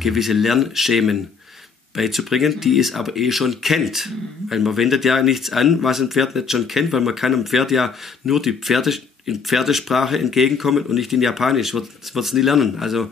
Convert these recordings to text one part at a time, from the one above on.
gewisse Lernschemen beizubringen, die es aber eh schon kennt. Weil man wendet ja nichts an, was ein Pferd nicht schon kennt, weil man kann einem Pferd ja nur die Pferde, in Pferdesprache entgegenkommen und nicht in Japanisch. Wird es nie lernen. Also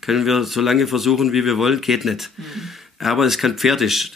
können wir so lange versuchen, wie wir wollen, geht nicht. Aber es kann Pferdisch.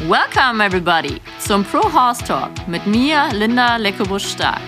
Welcome everybody zum Pro Horse Talk mit mir, Linda Leckebusch-Stark.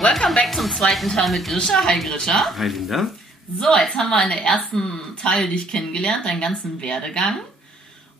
Welcome back zum zweiten Teil mit Grisha. Hi Grisha. Hi Linda. So, jetzt haben wir in der ersten Teil dich kennengelernt, deinen ganzen Werdegang.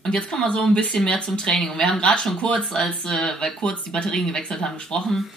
Und jetzt kommen wir so ein bisschen mehr zum Training. Und wir haben gerade schon kurz, als äh, wir kurz die Batterien gewechselt haben, gesprochen.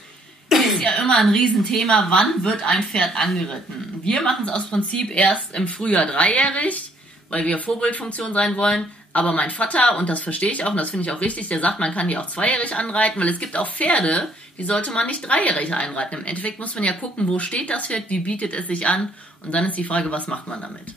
Ist ja immer ein Riesenthema, wann wird ein Pferd angeritten? Wir machen es aus Prinzip erst im Frühjahr dreijährig, weil wir Vorbildfunktion sein wollen. Aber mein Vater, und das verstehe ich auch, und das finde ich auch richtig, der sagt, man kann die auch zweijährig anreiten, weil es gibt auch Pferde, die sollte man nicht dreijährig einreiten. Im Endeffekt muss man ja gucken, wo steht das Pferd, wie bietet es sich an, und dann ist die Frage, was macht man damit?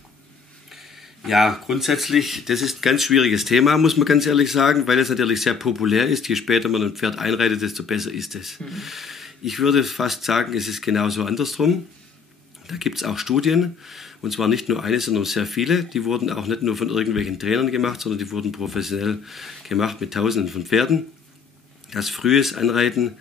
Ja, grundsätzlich, das ist ein ganz schwieriges Thema, muss man ganz ehrlich sagen, weil es natürlich sehr populär ist. Je später man ein Pferd einreitet, desto besser ist es. Mhm. Ich würde fast sagen, es ist genauso andersrum. Da gibt es auch Studien, und zwar nicht nur eine, sondern sehr viele. Die wurden auch nicht nur von irgendwelchen Trainern gemacht, sondern die wurden professionell gemacht mit Tausenden von Pferden. Das frühes Anreiten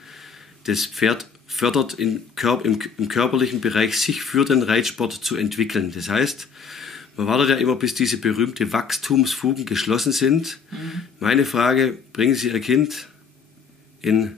das Pferd fördert im, im, im körperlichen Bereich, sich für den Reitsport zu entwickeln. Das heißt, man wartet ja immer, bis diese berühmte Wachstumsfugen geschlossen sind. Mhm. Meine Frage, bringen Sie Ihr Kind in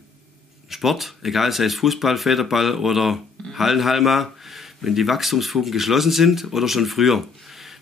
Sport, egal sei es Fußball, Federball oder mhm. Hallenhalma, wenn die Wachstumsfugen geschlossen sind oder schon früher.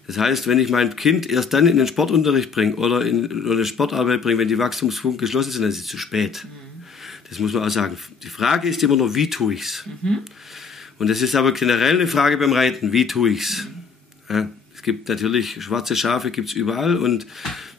Das heißt, wenn ich mein Kind erst dann in den Sportunterricht bringe oder in eine Sportarbeit bringe, wenn die Wachstumsfugen geschlossen sind, dann ist es zu spät. Mhm. Das muss man auch sagen. Die Frage ist immer nur, wie tue ich es? Mhm. Und das ist aber generell eine Frage beim Reiten, wie tue ich es? Ja, es gibt natürlich schwarze Schafe, gibt es überall und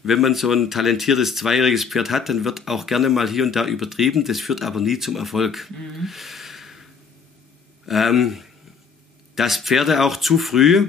wenn man so ein talentiertes zweijähriges Pferd hat, dann wird auch gerne mal hier und da übertrieben. Das führt aber nie zum Erfolg. Mhm. Ähm, dass Pferde auch zu früh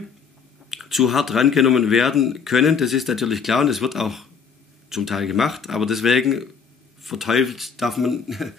zu hart rangenommen werden können, das ist natürlich klar und das wird auch zum Teil gemacht. Aber deswegen verteufelt darf man.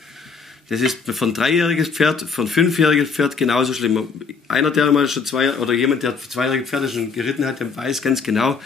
Das ist für ein dreijähriges Pferd, für ein fünfjähriges Pferd genauso schlimm. Einer, der mal schon zwei oder jemand, der zweijährige Pferde schon geritten hat, der weiß ganz genau,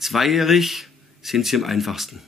zweijährig sind sie am einfachsten.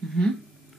Mhm.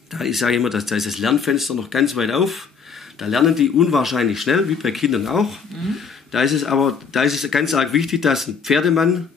Da ich sage immer, da ist das Lernfenster noch ganz weit auf. Da lernen die unwahrscheinlich schnell, wie bei Kindern auch. Mhm. Da ist es aber, da ist es ganz arg wichtig, dass ein Pferdemann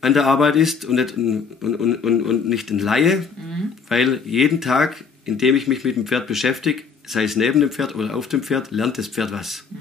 an der Arbeit ist und nicht ein, und, und, und, und nicht ein Laie, mhm. weil jeden Tag, indem ich mich mit dem Pferd beschäftige, sei es neben dem Pferd oder auf dem Pferd, lernt das Pferd was. Mhm.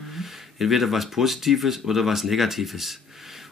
Entweder was Positives oder was Negatives.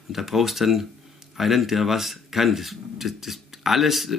Und da brauchst du dann einen, der was kann. Das, das, das alles,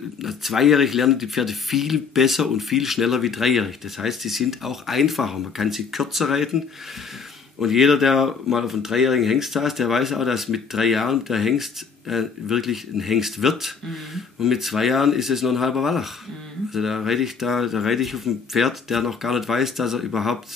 zweijährig lernen die Pferde viel besser und viel schneller wie dreijährig. Das heißt, sie sind auch einfacher. Man kann sie kürzer reiten. Und jeder, der mal auf einen dreijährigen Hengst saß, der weiß auch, dass mit drei Jahren der Hengst äh, wirklich ein Hengst wird. Mhm. Und mit zwei Jahren ist es nur ein halber Wallach. Mhm. Also da reite ich da, da reite ich auf ein Pferd, der noch gar nicht weiß, dass er überhaupt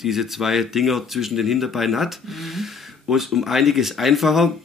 diese zwei Dinger zwischen den Hinterbeinen hat. Mhm. Und ist um einiges einfacher.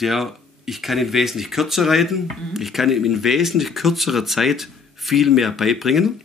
Der ich kann ihn wesentlich kürzer reiten, mhm. ich kann ihm in wesentlich kürzerer Zeit viel mehr beibringen.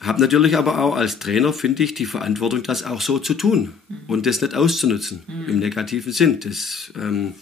Habe natürlich aber auch als Trainer, finde ich, die Verantwortung, das auch so zu tun mhm. und das nicht auszunutzen mhm. im negativen Sinn. Das, ähm,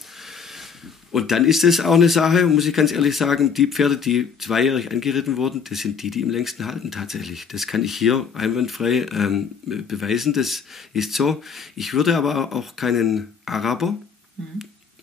und dann ist es auch eine Sache, muss ich ganz ehrlich sagen, die Pferde, die zweijährig angeritten wurden, das sind die, die im längsten halten tatsächlich. Das kann ich hier einwandfrei ähm, beweisen, das ist so. Ich würde aber auch keinen Araber mhm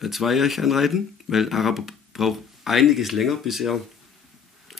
zweijährig anreiten, weil Araber braucht einiges länger, bis er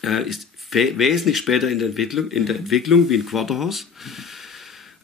äh, ist wesentlich später in der Entwicklung, in der Entwicklung wie ein Quarterhorse.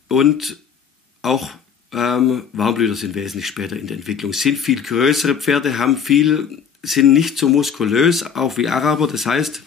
Und auch ähm, Warmblüter sind wesentlich später in der Entwicklung, sind viel größere Pferde, haben viel, sind nicht so muskulös, auch wie Araber. Das heißt,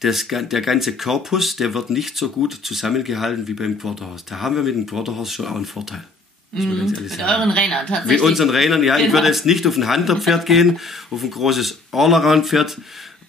das, der ganze Korpus, der wird nicht so gut zusammengehalten wie beim Quarterhorse. Da haben wir mit dem Quarterhorse schon auch einen Vorteil. Mhm. Mit euren Rennern tatsächlich. Mit unseren Rennern, ja. Genau. Ich würde jetzt nicht auf ein Hunterpferd gehen, auf ein großes Allround-Pferd.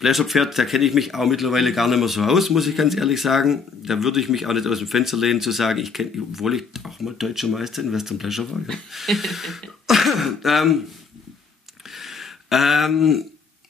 Bläscherpferd, da kenne ich mich auch mittlerweile gar nicht mehr so aus, muss ich ganz ehrlich sagen. Da würde ich mich auch nicht aus dem Fenster lehnen zu sagen, ich kenne, obwohl ich auch mal deutscher Meister in Western Pleasure war. Ja. ähm, ähm,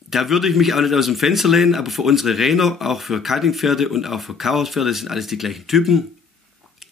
da würde ich mich auch nicht aus dem Fenster lehnen, aber für unsere Renner, auch für Cuttingpferde und auch für Chaospferde sind alles die gleichen Typen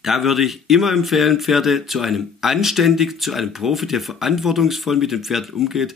Da würde ich immer empfehlen, Pferde zu einem anständig, zu einem Profi, der verantwortungsvoll mit den Pferden umgeht,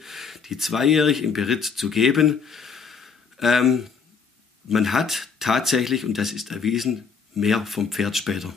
die zweijährig im Beritt zu geben. Ähm, man hat tatsächlich, und das ist erwiesen, mehr vom Pferd später.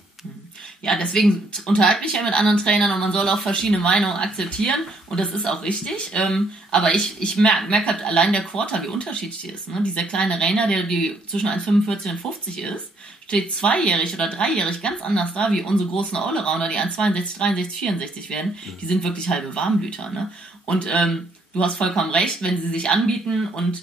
Ja, deswegen unterhalte ich ja mit anderen Trainern und man soll auch verschiedene Meinungen akzeptieren und das ist auch richtig. Ähm, aber ich, ich merke merk halt allein der Quarter, wie unterschiedlich ist. Ne? Dieser kleine Rainer, der die zwischen 1,45 und 50 ist, steht zweijährig oder dreijährig ganz anders da wie unsere großen Allrounder, die an 62, 63, 64 werden. Die sind wirklich halbe Warmblüter. Ne? Und ähm, du hast vollkommen recht, wenn sie sich anbieten und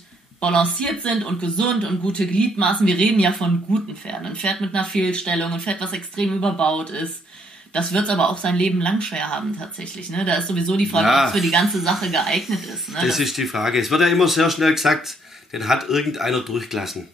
balanciert sind und gesund und gute Gliedmaßen. Wir reden ja von guten Pferden. Ein Pferd mit einer Fehlstellung, ein Pferd, was extrem überbaut ist. Das wird es aber auch sein Leben lang schwer haben tatsächlich. Ne? Da ist sowieso die Frage, ja, ob es für die ganze Sache geeignet ist. Ne? Das, das ist die Frage. Es wird ja immer sehr schnell gesagt, den hat irgendeiner durchgelassen.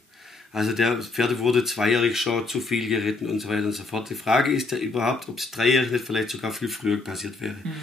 Also der Pferde wurde zweijährig schon zu viel geritten und so weiter und so fort. Die Frage ist ja überhaupt, ob es dreijährig nicht vielleicht sogar viel früher passiert wäre. Mhm.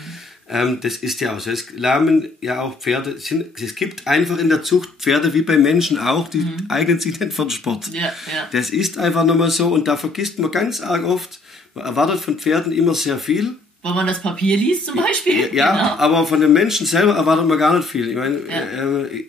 Ähm, das ist ja auch so. Es lahmen ja auch Pferde. Sind, es gibt einfach in der Zucht Pferde wie bei Menschen auch, die mhm. eignen sich nicht für den Sport. Ja, ja. Das ist einfach nochmal so und da vergisst man ganz arg oft, man erwartet von Pferden immer sehr viel. Weil man das Papier liest zum Beispiel. Ja, genau. aber von den Menschen selber erwartet man gar nicht viel. Ich meine, ja, äh,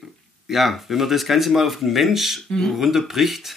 ja wenn man das Ganze mal auf den Mensch mhm. runterbricht,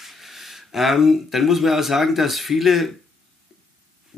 ähm, dann muss man auch sagen, dass viele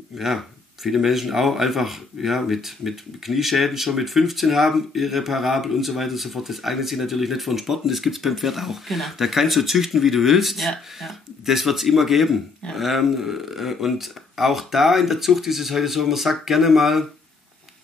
ja, viele Menschen auch einfach ja, mit, mit Knieschäden schon mit 15 haben, irreparabel und so weiter und so fort. Das eignet sich natürlich nicht von Sporten, das gibt es beim Pferd auch. Genau. Da kannst du züchten, wie du willst. Ja, ja. Das wird es immer geben. Ähm, äh, und auch da in der Zucht ist es heute so, man sagt gerne mal,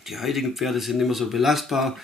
die heutigen Pferde sind nicht mehr so belastbar,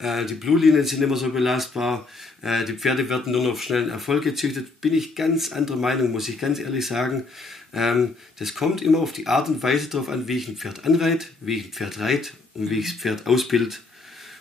äh, die Blutlinien sind nicht mehr so belastbar, äh, die Pferde werden nur noch auf schnellen Erfolg gezüchtet. Bin ich ganz anderer Meinung, muss ich ganz ehrlich sagen. Ähm, das kommt immer auf die Art und Weise darauf an, wie ich ein Pferd anreite, wie ich ein Pferd reite und wie ich das Pferd ausbilde.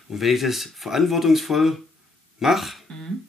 Und wenn ich das verantwortungsvoll mache, mhm.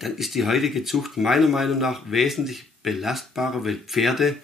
dann ist die heutige Zucht meiner Meinung nach wesentlich belastbarer, weil Pferde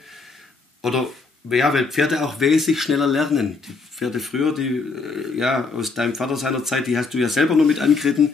oder ja, weil Pferde auch wesentlich schneller lernen. Die Pferde früher, die äh, ja aus deinem Vater seiner Zeit, die hast du ja selber noch mit angeritten.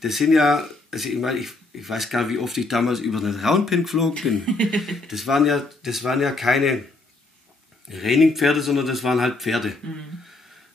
Das sind ja, also ich meine, ich ich weiß gar nicht, wie oft ich damals über den Roundpin geflogen bin. Das waren ja, das waren ja keine Trainingpferde, sondern das waren halt Pferde. Mhm.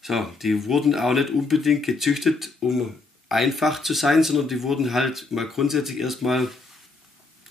So, die wurden auch nicht unbedingt gezüchtet, um einfach zu sein, sondern die wurden halt mal grundsätzlich erstmal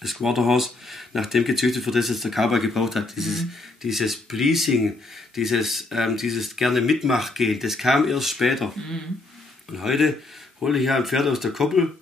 das Quarterhouse nach dem gezüchtet, für das es der Cowboy gebraucht hat. Dieses, mhm. dieses Pleasing, dieses, ähm, dieses gerne Mitmachgehen, das kam erst später. Mhm. Und heute hole ich ja ein Pferd aus der Koppel,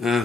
äh,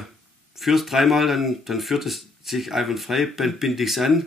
führst dreimal, dann, dann führt es sich einwandfrei, binde ich es an,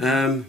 ähm,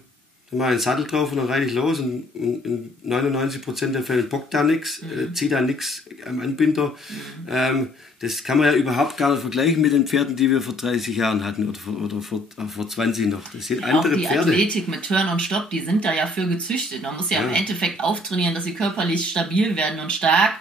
dann mache ich einen Sattel drauf und dann reite ich los und, und in 99% der Fälle bockt da nichts, mhm. äh, zieht da nichts am Anbinder. Mhm. Ähm, das kann man ja überhaupt gar nicht vergleichen mit den Pferden, die wir vor 30 Jahren hatten oder vor, oder vor, äh, vor 20 noch. Das sind andere Auch die Pferde. Athletik mit Turn und Stopp, die sind da ja für gezüchtet. Man muss ja, ja, im Endeffekt auftrainieren, dass sie körperlich stabil werden und stark.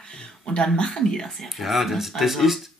Und dann machen die das ja fast. Ja, das, das, also. ist,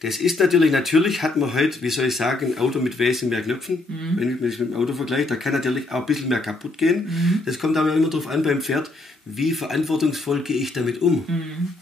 das ist natürlich, natürlich hat man heute, wie soll ich sagen, ein Auto mit wesentlich mehr Knöpfen. Mhm. Wenn ich mich mit dem Auto vergleiche, da kann natürlich auch ein bisschen mehr kaputt gehen. Mhm. Das kommt aber immer darauf an beim Pferd, wie verantwortungsvoll gehe ich damit um. Mhm.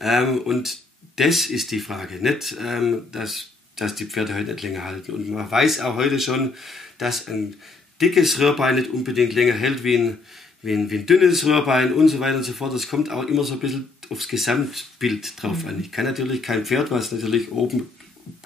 Ähm, und das ist die Frage, nicht, ähm, dass, dass die Pferde heute nicht länger halten. Und man weiß auch heute schon, dass ein dickes Röhrbein nicht unbedingt länger hält wie ein, wie ein, wie ein dünnes Röhrbein und so weiter und so fort. Das kommt auch immer so ein bisschen aufs Gesamtbild drauf mhm. an. Ich kann natürlich kein Pferd, was natürlich oben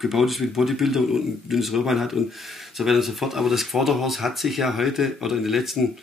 gebaut ist wie ein Bodybuilder und ein dünnes Röhrbein hat und so weiter und so fort. Aber das Vorderhaus hat sich ja heute oder in den letzten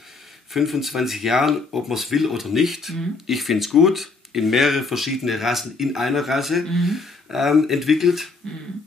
25 Jahren, ob man es will oder nicht, mhm. ich finde es gut, in mehrere verschiedene Rassen in einer Rasse mhm. ähm, entwickelt. Mhm.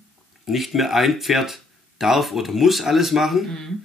Nicht mehr ein Pferd darf oder muss alles machen, mhm.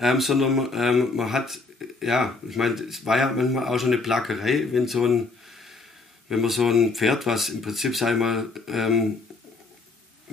ähm, sondern ähm, man hat, ja, ich meine, es war ja manchmal auch schon eine Plackerei, wenn so ein wenn man so ein Pferd, was im Prinzip, sag ich mal, ähm,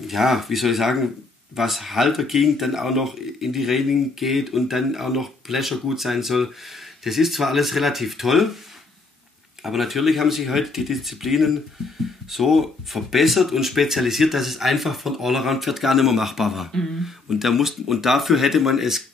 ja, wie soll ich sagen, was Halter ging, dann auch noch in die Training geht und dann auch noch Pleasure gut sein soll. Das ist zwar alles relativ toll, aber natürlich haben sich heute die Disziplinen so verbessert und spezialisiert, dass es einfach von Allround-Pferd gar nicht mehr machbar war. Mhm. Und, da mussten, und dafür hätte man es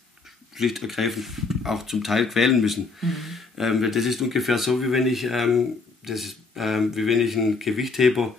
schlicht ergreifend auch zum Teil quälen müssen. Mhm. Ähm, das ist ungefähr so, wie wenn ich ähm, das ist ähm, wie wenn ich einen Gewichtheber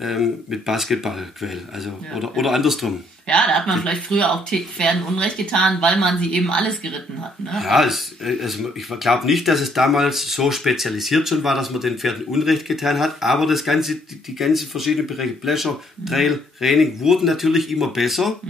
ähm, mit Basketball quäle. Also, Ja, oder, ja. oder andersrum. Ja, da hat man vielleicht früher auch Pferden Unrecht getan, weil man sie eben alles geritten hat. Ne? Ja, es, also ich glaube nicht, dass es damals so spezialisiert schon war, dass man den Pferden Unrecht getan hat, aber das ganze, die, die ganzen verschiedenen Bereiche, Pleasure, Trail, Training, wurden natürlich immer besser.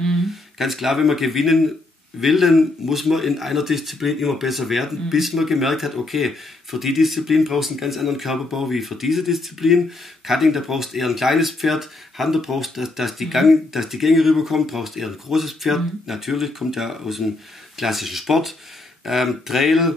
Ganz klar, wenn man gewinnen will, dann muss man in einer Disziplin immer besser werden, bis man gemerkt hat, okay, für die Disziplin brauchst du einen ganz anderen Körperbau wie für diese Disziplin. Cutting, da brauchst du eher ein kleines Pferd. Hunter brauchst, dass, dass, die, Gang, dass die Gänge rüberkommen, brauchst eher ein großes Pferd. Natürlich kommt ja aus dem klassischen Sport. Ähm, Trail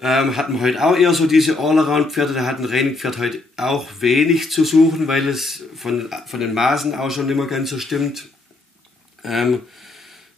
ähm, hat man heute auch eher so diese All-Around-Pferde. Da hat ein Rennpferd heute auch wenig zu suchen, weil es von, von den Maßen auch schon nicht mehr ganz so stimmt. Ähm,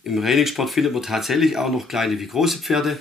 Im Trainingssport findet man tatsächlich auch noch kleine wie große Pferde.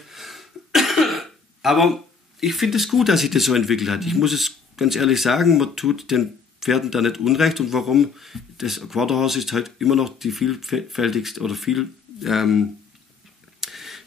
Aber ich finde es gut, dass sich das so entwickelt hat. Ich muss es ganz ehrlich sagen, man tut den Pferden da nicht unrecht. Und warum? Das Quarterhorse ist halt immer noch die vielfältigste oder viel, ähm,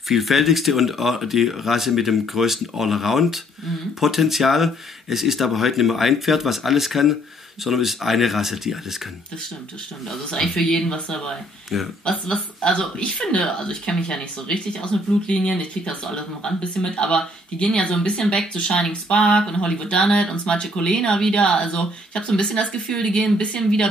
vielfältigste und äh, die Rasse mit dem größten All-Around-Potenzial. Es ist aber heute nicht mehr ein Pferd, was alles kann, sondern es ist eine Rasse, die alles kann. Das stimmt, das stimmt. Also ist eigentlich für jeden was dabei. Ja. Was, was, also ich finde, also ich kenne mich ja nicht so richtig aus mit Blutlinien, ich kriege das so alles am Rand ein bisschen mit, aber die gehen ja so ein bisschen weg zu Shining Spark und Hollywood Done It und Smache Colena wieder. Also ich habe so ein bisschen das Gefühl, die gehen ein bisschen wieder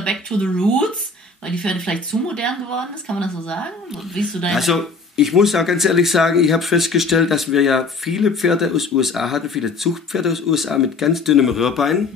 back to the roots, weil die Pferde vielleicht zu modern geworden ist, kann man das so sagen? Wie du deine Also ich muss ja ganz ehrlich sagen, ich habe festgestellt, dass wir ja viele Pferde aus USA hatten, viele Zuchtpferde aus USA mit ganz dünnem Röhrbein.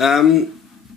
Ähm,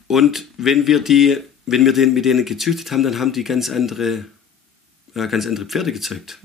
und wenn wir die, wenn wir den mit denen gezüchtet haben, dann haben die ganz andere, äh, ganz andere Pferde gezeugt.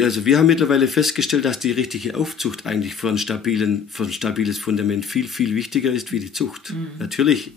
Also wir haben mittlerweile festgestellt, dass die richtige Aufzucht eigentlich für ein, stabilen, für ein stabiles Fundament viel, viel wichtiger ist wie die Zucht. Natürlich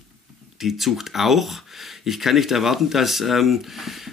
die Zucht auch. Ich kann nicht erwarten, dass ähm,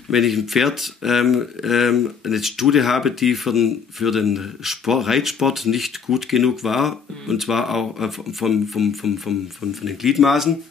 wenn ich ein Pferd ähm, ähm, eine Studie habe, die für den, für den Sport, Reitsport nicht gut genug war, und zwar auch äh, vom, vom, vom, vom, von, von den Gliedmaßen,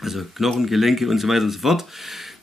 also Knochen, Gelenke und so weiter und so fort,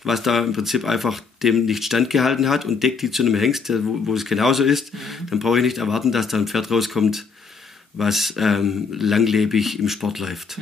was da im Prinzip einfach dem nicht standgehalten hat und deckt die zu einem Hengst, wo, wo es genauso ist, dann brauche ich nicht erwarten, dass da ein Pferd rauskommt, was ähm, langlebig im Sport läuft.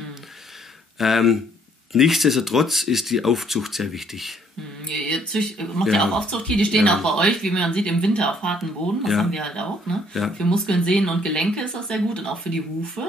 Ähm, nichtsdestotrotz ist die Aufzucht sehr wichtig. Ihr, ihr zücht, macht ja. Ja. auch Aufzucht hier, die stehen Ja. auch bei euch, wie man sieht, im Winter auf hartem Boden. Das Ja. haben wir halt auch. Ne? Für Muskeln, Sehnen und Gelenke ist das sehr gut und auch für die Hufe,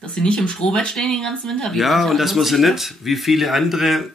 dass sie nicht im Strohbett stehen den ganzen Winter. Ja, und dass man sie nicht, wie viele andere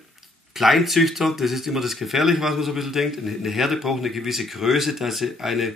Kleinzüchter, das ist immer das Gefährliche, was man so ein bisschen denkt, eine Herde braucht eine gewisse Größe, dass sie eine,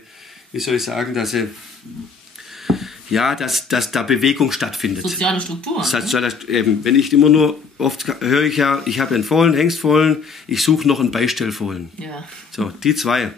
wie soll ich sagen, dass sie, ja, dass, dass da Bewegung stattfindet. Soziale Strukturen. Das heißt, das eben, wenn ich immer nur, oft höre ich ja, ich habe einen Fohlen, Hengstfohlen, ich suche noch einen Beistellfohlen. ja. So, die zwei.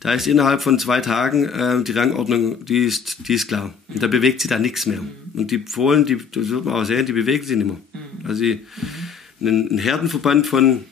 Da ist innerhalb von zwei Tagen äh, die Rangordnung, die ist, die ist klar. Und da bewegt sich da nichts mehr. Und die Fohlen, die, das wird man auch sehen, die bewegen sich nicht mehr. Also die, Herdenverband von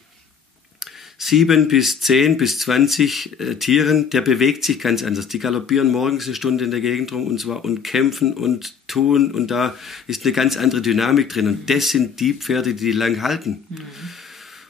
sieben bis zehn bis zwanzig äh, Tieren, der bewegt sich ganz anders. Die galoppieren morgens eine Stunde in der Gegend rum und zwar und kämpfen und tun und da ist eine ganz andere Dynamik drin. Und das sind die Pferde, die lang halten.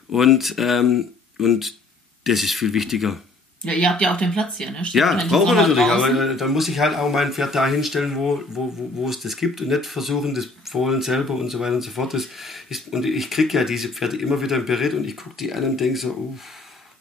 Und, ähm, und das ist viel wichtiger. Ja, ihr habt ja auch den Platz hier, ne? Steht Ja, man brauchen wir natürlich, draußen. aber äh, dann muss ich halt auch mein Pferd da hinstellen, wo, wo, wo, wo es das gibt und nicht versuchen, das Fohlen selber und so weiter und so fort. Das ist, und ich kriege ja diese Pferde immer wieder im Beritt und ich gucke die an und denke so, uh,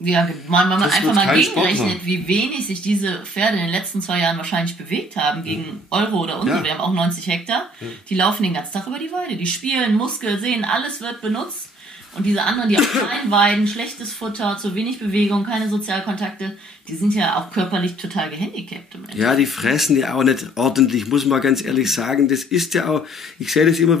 Ja, man, man Das einfach mal gegenrechnet, wie wenig sich diese Pferde in den letzten zwei Jahren wahrscheinlich bewegt haben gegen Euro oder unsere. Ja. Wir haben auch 90 Hektar. Die laufen den ganzen Tag über die Weide. Die spielen, Muskel, Sehen, alles wird benutzt. Und diese anderen, die auf klein weiden, schlechtes Futter, zu wenig Bewegung, keine Sozialkontakte, die sind ja auch körperlich total gehandicapt. ja, die fressen ja auch nicht ordentlich, muss man ganz ehrlich sagen. Das ist ja auch, ich sehe das immer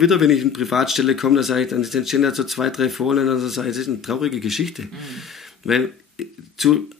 wieder, wenn ich in Privatstelle komme, da sage ich, dann stehen da so zwei, drei Fohlen dann sage ich, das ist eine traurige Geschichte. Weil äh, zu,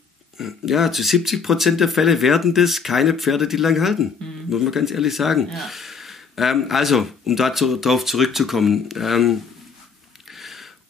ja, zu 70 Prozent der Fälle werden das keine Pferde, die lang halten. Muss man ganz ehrlich sagen. Ja. Ähm, also, um dazu, darauf zurückzukommen. Ähm,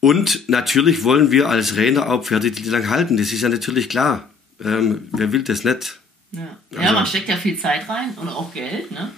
und natürlich wollen wir als Trainer auch Pferde, die lang halten. Das ist ja natürlich klar. Ähm, wer will das nicht? Ja. ja, Also- man steckt ja viel Zeit rein und auch Geld. Ne?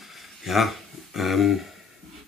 Ja, ähm,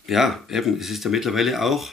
ja, eben, es ist ja mittlerweile auch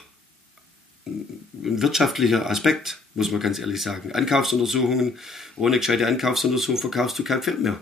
ein wirtschaftlicher Aspekt, muss man ganz ehrlich sagen. Ankaufsuntersuchungen, ohne gescheite Ankaufsuntersuchung verkaufst du kein Pferd mehr.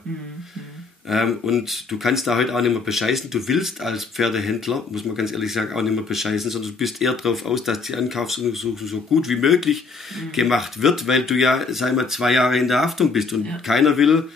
Ähm, und du kannst da heute auch nicht mehr bescheißen. Du willst als Pferdehändler, muss man ganz ehrlich sagen, auch nicht mehr bescheißen, sondern du bist eher darauf aus, dass die Ankaufsuntersuchung so gut wie möglich mhm. gemacht wird, weil du ja, sag mal, zwei Jahre in der Haftung bist und ja. keiner will,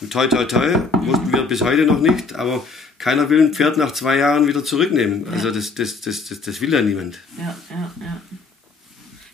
und toi toi toi, mussten wir bis heute noch nicht, aber keiner will ein Pferd nach zwei Jahren wieder zurücknehmen. Ja. Also das, das, das, das, das will ja niemand. Ja, ja, ja.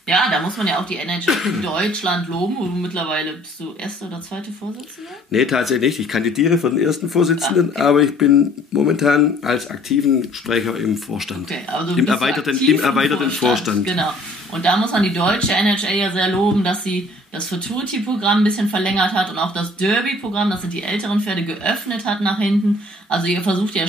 Ja, da muss man ja auch die NHL in Deutschland loben, wo du mittlerweile bist du erste oder zweite Vorsitzende? Nee, tatsächlich nicht. Ich kandidiere für den ersten Vorsitzenden, okay. aber ich bin momentan als aktiven Sprecher im Vorstand. Okay, also Im erweiterten, im erweiterten Vorstand. Vorstand. Genau. Und da muss man die deutsche NHL ja sehr loben, dass sie das Futurity-Programm ein bisschen verlängert hat und auch das Derby-Programm, das sind die älteren Pferde, geöffnet hat nach hinten. Also ihr versucht ja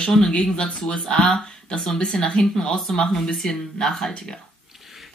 schon im Gegensatz zu USA, das so ein bisschen nach hinten rauszumachen und ein bisschen nachhaltiger.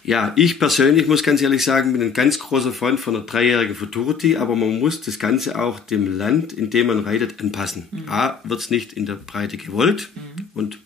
Ja, ich persönlich muss ganz ehrlich sagen, bin ein ganz großer Freund von einer dreijährigen Futurity, aber man muss das Ganze auch dem Land, in dem man reitet, anpassen. Mhm. A, wird es nicht in der Breite gewollt mhm. und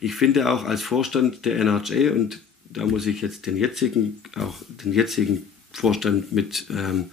ich finde auch als Vorstand der NRJ und da muss ich jetzt den jetzigen, auch den jetzigen Vorstand mit ähm,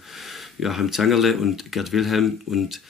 Joachim Zangerle und Gerd Wilhelm und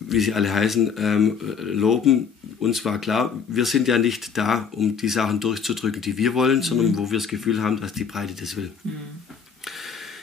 wie sie alle heißen, ähm, loben. Uns war klar, wir sind ja nicht da, um die Sachen durchzudrücken, die wir wollen, sondern mhm. wo wir das Gefühl haben, dass die Breite das will. Mhm.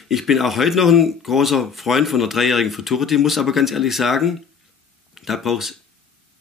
Ich bin auch heute noch ein großer Freund von einer dreijährigen Futurity, muss aber ganz ehrlich sagen, da braucht es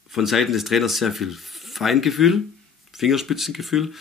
von Seiten des Trainers sehr viel Feingefühl, Fingerspitzengefühl,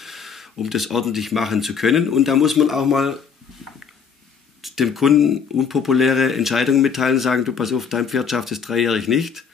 um das ordentlich machen zu können. Und da muss man auch mal dem Kunden unpopuläre Entscheidungen mitteilen, sagen, du pass auf, dein Pferd schafft es dreijährig nicht.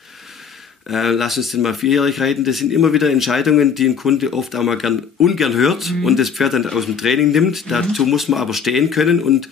Äh, lass uns den mal vierjährig reiten. Das sind immer wieder Entscheidungen, die ein Kunde oft auch mal gern, ungern hört mhm. und das Pferd dann aus dem Training nimmt. Mhm. Dazu muss man aber stehen können und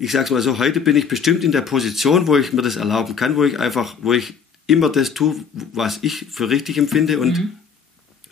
ich sage es mal so, heute bin ich bestimmt in der Position, wo ich mir das erlauben kann, wo ich einfach, wo ich immer das tue, was ich für richtig empfinde und mhm.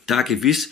da gewiss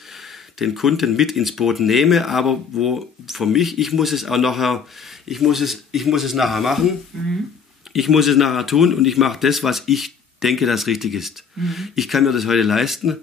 den Kunden mit ins Boot nehme, aber wo für mich, ich muss es auch nachher ich muss es, ich muss es nachher machen, mhm. ich muss es nachher tun und ich mache das, was ich denke, das richtig ist. Mhm. Ich kann mir das heute leisten.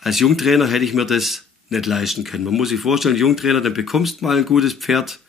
Als Jungtrainer hätte ich mir das nicht leisten können. Man muss sich vorstellen, Jungtrainer, dann bekommst du mal ein gutes Pferd,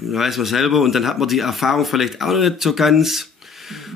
weiß man selber, und dann hat man die Erfahrung vielleicht auch noch nicht so ganz.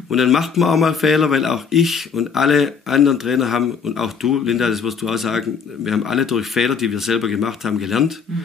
Und dann macht man auch mal Fehler, weil auch ich und alle anderen Trainer haben, und auch du, Linda, das wirst du auch sagen, wir haben alle durch Fehler, die wir selber gemacht haben, gelernt. Mhm.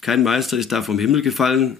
Kein Meister ist da vom Himmel gefallen.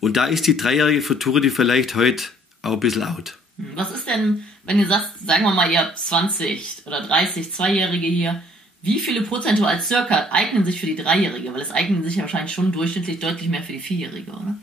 Und da ist die dreijährige Futurity vielleicht heute auch ein bisschen out. Hm, was ist denn, wenn ihr sagt, sagen wir mal, ihr habt 20 oder 30 Zweijährige hier, wie viele prozentual circa eignen sich für die Dreijährige? Weil es eignen sich ja wahrscheinlich schon durchschnittlich deutlich mehr für die Vierjährige, oder?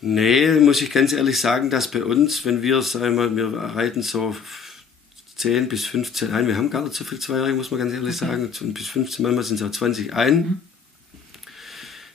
Nee, muss ich ganz ehrlich sagen, dass bei uns, wenn wir, sagen wir, wir reiten so 10 bis 15 ein, wir haben gar nicht so viel Zweijährige, muss man ganz ehrlich okay. sagen, bis 15, manchmal sind es auch 20 ein. Mhm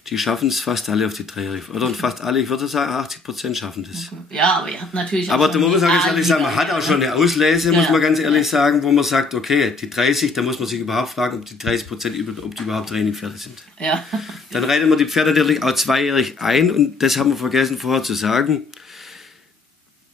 die schaffen es fast alle auf die Dreijährige. Oder fast alle, ich würde sagen, 80 Prozent schaffen das. Ja, aber ihr habt natürlich auch. Aber da muss man ganz ehrlich sagen, man hat auch schon eine Auslese, ja, muss man ganz ehrlich sagen, wo man sagt, okay, die 30, da muss man sich überhaupt fragen, ob die 30 Prozent, ob die überhaupt Trainingpferde sind. Ja. Dann reiten wir die Pferde natürlich auch zweijährig ein und das haben wir vergessen vorher zu sagen.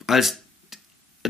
Als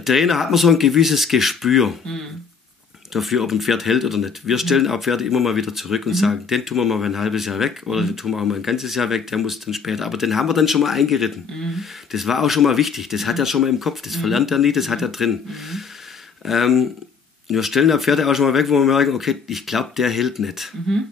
Trainer hat man so ein gewisses Gespür. Mhm dafür, ob ein Pferd hält oder nicht. Wir stellen auch Pferde immer mal wieder zurück und mhm. sagen, den tun wir mal ein halbes Jahr weg oder mhm. den tun wir auch mal ein ganzes Jahr weg, der muss dann später. Aber den haben wir dann schon mal eingeritten. Mhm. Das war auch schon mal wichtig. Das hat er schon mal im Kopf. Das mhm. verlernt er nie, das hat er drin. Mhm. Ähm, wir stellen da Pferde auch schon mal weg, wo wir merken, okay, ich glaube, der hält nicht. Mhm.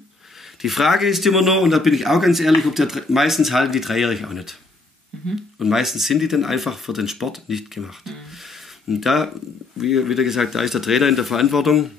Die Frage ist immer nur, und da bin ich auch ganz ehrlich, ob der meistens halten die dreijährig auch nicht. Und meistens sind die dann einfach für den Sport nicht gemacht. Und da, wie wieder gesagt, da ist der Trainer in der Verantwortung,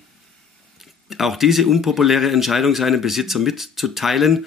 auch diese unpopuläre Entscheidung seinem Besitzer mitzuteilen,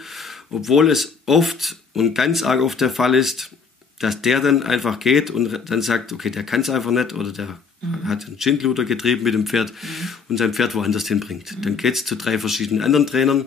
obwohl es oft und ganz arg oft der Fall ist, dass der dann einfach geht und dann sagt, okay, der kann es einfach nicht oder der mhm. hat einen Schindluder getrieben mit dem Pferd mhm. und sein Pferd woanders hinbringt. Mhm. Dann geht es zu drei verschiedenen anderen Trainern.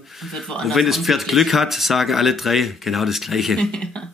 Und, und wenn das Pferd Glück hat, sagen alle drei genau das Gleiche. ja.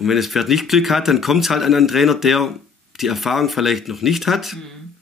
Und wenn das Pferd nicht Glück hat, dann kommt es halt an einen Trainer, der die Erfahrung vielleicht noch nicht hat. Mhm.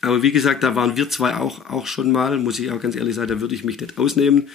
Aber wie gesagt, da waren wir zwei auch, auch schon mal, muss ich auch ganz ehrlich sagen, da würde ich mich nicht ausnehmen.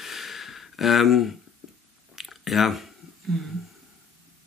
Ähm, ja, mhm.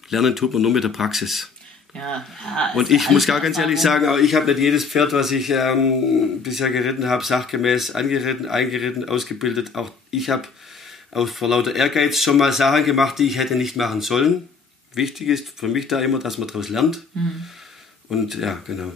lernen tut man nur mit der Praxis. Ja, ja, und ich muss gar ganz ehrlich sagen, auch ich habe nicht jedes Pferd, was ich ähm, bisher geritten habe, sachgemäß angeritten, eingeritten, ausgebildet. Auch ich habe vor lauter Ehrgeiz schon mal Sachen gemacht, die ich hätte nicht machen sollen. Wichtig ist für mich da immer, dass man daraus lernt. Mhm. Und ja, genau.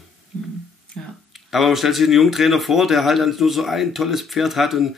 Ja. Aber man stellt sich einen jungen Trainer vor, der halt dann nur so ein tolles Pferd hat und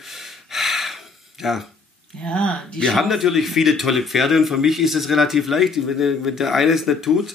ja, Ja, die wir haben natürlich viele tolle Pferde und für mich ist es relativ leicht. Wenn der, wenn der eine es nicht tut,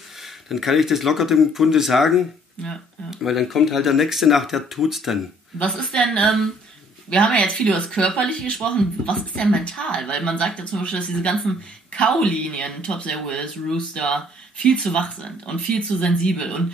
dann kann ich das locker dem Kunde sagen, ja, ja. weil dann kommt halt der nächste nach, der tut's dann. Was ist denn, ähm, wir haben ja jetzt viel über das Körperliche gesprochen, was ist denn mental? Weil man sagt ja zum Beispiel, dass diese ganzen Kaulinien, Topsail Wills, Rooster, viel zu wach sind und viel zu sensibel. Und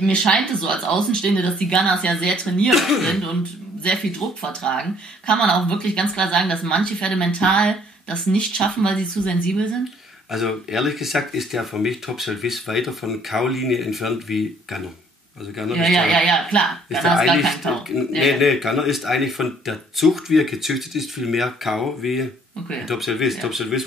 mir scheint es so als Außenstehende, dass die Gunners ja sehr trainiert sind und sehr viel Druck vertragen. Kann man auch wirklich ganz klar sagen, dass manche Pferde mental das nicht schaffen, weil sie zu sensibel sind? Also ehrlich gesagt ist der für mich Top Selvis weiter von Kaulinie entfernt wie Gunner. Also Gunner Ja, ist ja, ja, ja, klar. Ist er ist gar eigentlich, kein Kau. Ja, nee, nee, Gunner ist eigentlich von der Zucht, wie er gezüchtet ist, viel mehr Kau wie Okay. Top Selvis. Ja. Top Selvis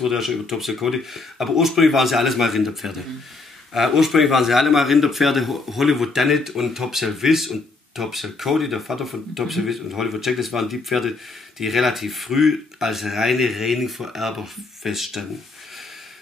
wurde ja schon über Top Cody. Aber ursprünglich waren sie alles mal Rinderpferde. Mhm. Äh, ursprünglich waren sie alle mal Rinderpferde. Ho- Hollywood Dunnett und Top Selvis und Top Cody, der Vater von Mhm. Top Selvis und Hollywood Jack, das waren die Pferde, die relativ früh als reine Reining-Vererber feststanden.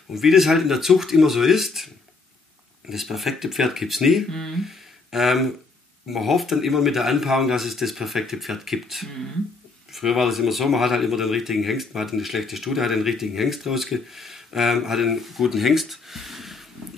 Und wie das halt in der Zucht immer so ist, das perfekte Pferd gibt es nie. Ähm, man hofft dann immer mit der Anpaarung, dass es das perfekte Pferd gibt. Früher war das immer so, man hat halt immer den richtigen Hengst, man hat eine schlechte Studie, hat den richtigen Hengst rausge, ähm, hat einen guten Hengst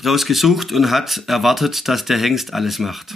rausgesucht und hat erwartet, dass der Hengst alles macht.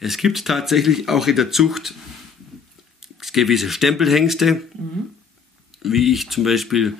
Es gibt tatsächlich auch in der Zucht gewisse Stempelhengste, wie ich zum Beispiel,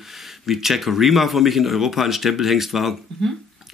wie Jack Rima für mich in Europa ein Stempelhengst war.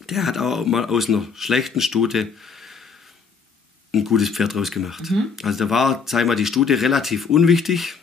Der hat auch mal aus einer schlechten Stute ein gutes Pferd rausgemacht. Also da war, sag ich mal, die Stute relativ unwichtig,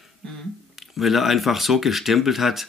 weil er einfach so gestempelt hat,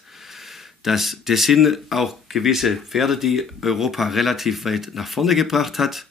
dass das sind auch gewisse Pferde, die Europa relativ weit nach vorne gebracht hat,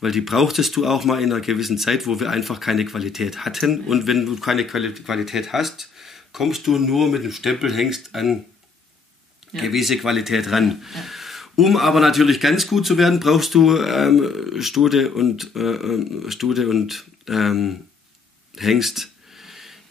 weil die brauchtest du auch mal in einer gewissen Zeit, wo wir einfach keine Qualität hatten. Und wenn du keine Quali- Qualität hast, kommst du nur mit dem Stempelhengst an Ja. gewisse Qualität ran. Um aber natürlich ganz gut zu werden, brauchst du ähm, Stute und, äh, ähm, Stute und ähm, Hengst,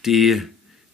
die,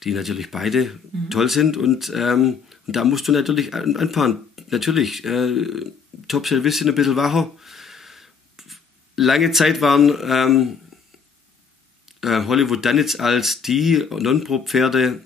die natürlich beide toll sind. Und, ähm, und da musst du natürlich anpaaren. Natürlich, äh, Top Service sind ein bisschen wacher. Lange Zeit waren ähm, äh, Hollywood Dunnets als die Non-Pro-Pferde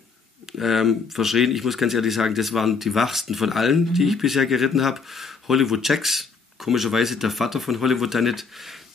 ähm, verschrien. Ich muss ganz ehrlich sagen, das waren die wachsten von allen, die ich bisher geritten habe. Hollywood Jacks, komischerweise der Vater von Hollywood Dunnet,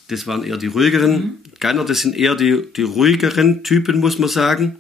das waren eher die ruhigeren. Gunner, das sind eher die, die ruhigeren Typen, muss man sagen.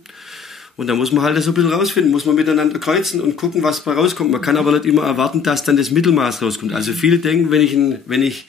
Und da muss man halt so ein bisschen rausfinden, muss man miteinander kreuzen und gucken, was bei rauskommt. Man kann aber nicht immer erwarten, dass dann das Mittelmaß rauskommt. Also viele denken, wenn ich, ein, wenn ich,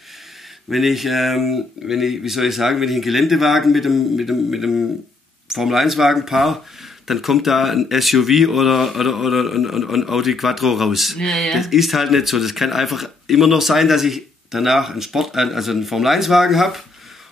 wenn ich, ähm, wenn ich, wie soll ich sagen, wenn ich einen Geländewagen mit dem, mit dem, mit dem Formel 1 Wagen paar, dann kommt da ein SUV oder, oder, oder ein, ein, Audi Quattro raus. Ja, ja. Das ist halt nicht so. Das kann einfach immer noch sein, dass ich danach einen Sport, also einen Formel 1 Wagen habe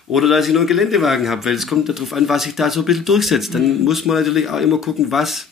oder dass ich nur einen Geländewagen habe, weil es kommt darauf an, was sich da so ein bisschen durchsetzt. Dann muss man natürlich auch immer gucken, was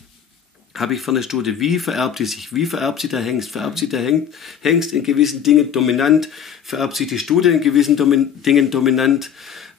habe ich für eine Studie, wie vererbt die sich, wie vererbt sie der Hengst, vererbt sie der Heng- Hengst in gewissen Dingen dominant, vererbt sich die Studie in gewissen Domin Dingen dominant,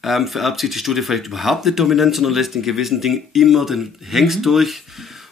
ähm, vererbt sich die Studie vielleicht überhaupt nicht dominant, sondern lässt in gewissen Dingen immer den Hengst durch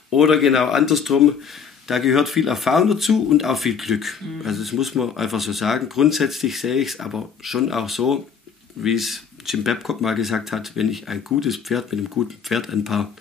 oder genau andersrum. Da gehört viel Erfahrung dazu und auch viel Glück. Also das muss man einfach so sagen. Grundsätzlich sehe ich es aber schon auch so, wie es Jim Babcock mal gesagt hat, wenn ich ein gutes Pferd mit einem guten Pferd anpaar,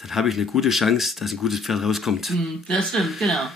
dann habe ich eine gute Chance, dass ein gutes Pferd rauskommt. Hm, Das stimmt, genau.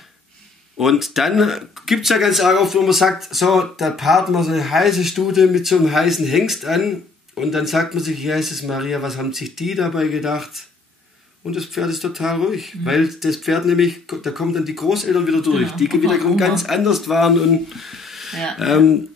Und dann gibt es ja ganz arg oft, wo man sagt, so, da paart man so eine heiße Stute mit so einem heißen Hengst an und dann sagt man sich, Jesus Maria, was haben sich die dabei gedacht? Und das Pferd ist total ruhig, weil das Pferd nämlich, da kommen dann die Großeltern wieder durch, Genau, die Opa, wiederum Oma. ganz anders waren und Ja. ähm,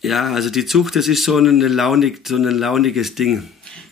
ja, also die Zucht, das ist so ein, launig, so ein launiges Ding.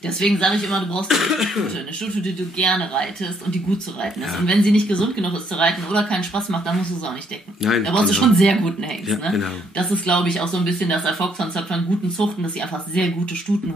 Deswegen sage ich immer, du brauchst eine Stute, eine Stute, die du gerne reitest und die gut zu reiten ist. Und wenn sie nicht gesund genug ist zu reiten oder keinen Spaß macht, dann musst du es auch nicht decken. Nein, da brauchst du genau. schon einen sehr guten Hengst. Ja, ne? genau. Das ist, glaube ich, auch so ein bisschen das Erfolgskonzept von guten Zuchten, dass sie einfach sehr gute Stuten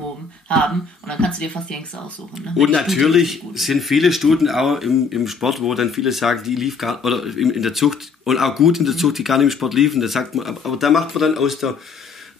haben. Und dann kannst du dir fast die Hengste aussuchen. Ne? Und natürlich sind viele Stuten auch im, im Sport, wo dann viele sagen, die lief gar oder in, in der Zucht und auch gut in der Zucht, die gar nicht im Sport liefen. Da sagt man, aber, aber da macht man dann aus der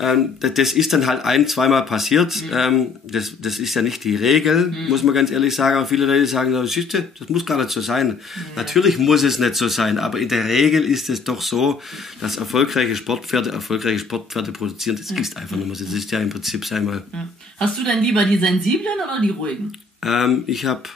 Ähm, das ist dann halt ein, zweimal passiert. Mhm. Ähm, das, das ist ja nicht die Regel, mhm. muss man ganz ehrlich sagen. Aber viele Leute sagen, das, ist, das muss gar nicht so sein. Ja. Natürlich muss es nicht so sein, aber in der Regel ist es doch so, dass erfolgreiche Sportpferde erfolgreiche Sportpferde produzieren. Das ja. ist einfach nur so. Das ist ja im Prinzip einmal. Ja. Hast du denn lieber die sensiblen oder die ruhigen? Ähm, ich habe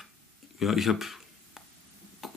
ja, ich habe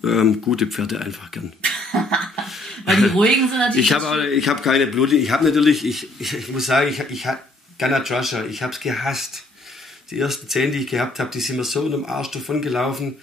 ähm, gute Pferde einfach gern. Weil die ruhigen sind natürlich. Ich habe ich hab keine Blut. Ich habe natürlich, ich, ich, ich, muss sagen, ich, ich habe Ghana Joshua, ich habe es gehasst. Die ersten zehn, die ich gehabt habe, die sind mir so in dem Arsch davon gelaufen.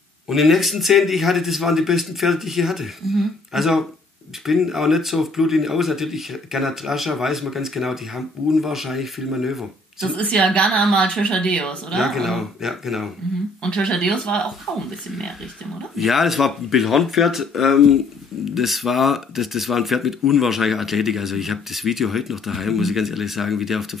Und die nächsten zehn, die ich hatte, das waren die besten Pferde, die ich hier hatte. Mhm. Also ich bin auch nicht so auf Blutlinie aus. Natürlich, Joshua weiß man ganz genau, die haben unwahrscheinlich viel Manöver. Das ist ja Ghana mal Deus, oder? Ja, genau. Ja, genau. Mhm. Und Deus war auch kaum ein bisschen mehr Richtung, oder? Ja, das war ein Bill Horn-Pferd. Ähm, das, war, das, das war ein Pferd mit unwahrscheinlicher Athletik. Also ich habe das Video heute noch daheim, muss ich ganz ehrlich sagen, wie der auf der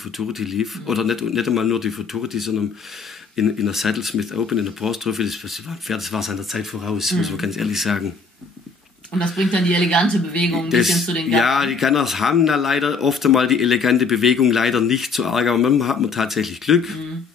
Futurity lief. Mhm. Oder nicht, nicht einmal nur die Futurity, sondern in, in der Saddlesmith Open, in der Bronze Trophy. Das, das war ein Pferd, das war seiner Zeit voraus, mhm. muss man ganz ehrlich sagen. Und das bringt dann die elegante Bewegung das, zu den Garten. Ja, die Gunners haben da leider oft einmal die elegante Bewegung leider nicht zu arg, aber manchmal hat man tatsächlich Glück. Mhm.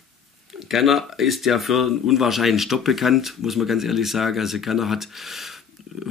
Gunner ist ja für einen unwahrscheinlichen Stopp bekannt, muss man ganz ehrlich sagen. Also Gunner hat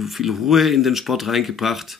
viel Ruhe in den Sport reingebracht,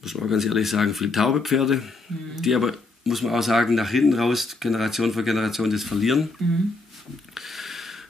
muss man auch ganz ehrlich sagen, viele taube Pferde, mhm. die aber, muss man auch sagen, nach hinten raus Generation für Generation das verlieren. Mhm.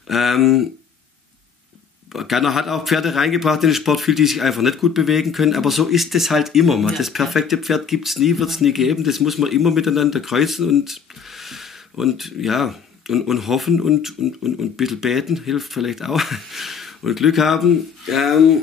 Ähm, Ganner hat auch Pferde reingebracht in den Sport, die sich einfach nicht gut bewegen können, aber so ist es halt immer. Man. Ja, das perfekte Pferd gibt es nie, wird es nie geben. Das muss man immer miteinander kreuzen und, und ja, und, und hoffen und, und, und, und ein bisschen beten, hilft vielleicht auch. Und Glück haben, ähm,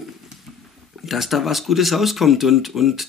dass da was Gutes rauskommt. Und, und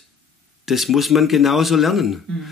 das muss man genauso lernen. Mhm.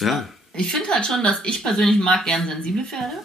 Ja. Ich finde halt schon, dass ich persönlich mag gern sensible Pferde.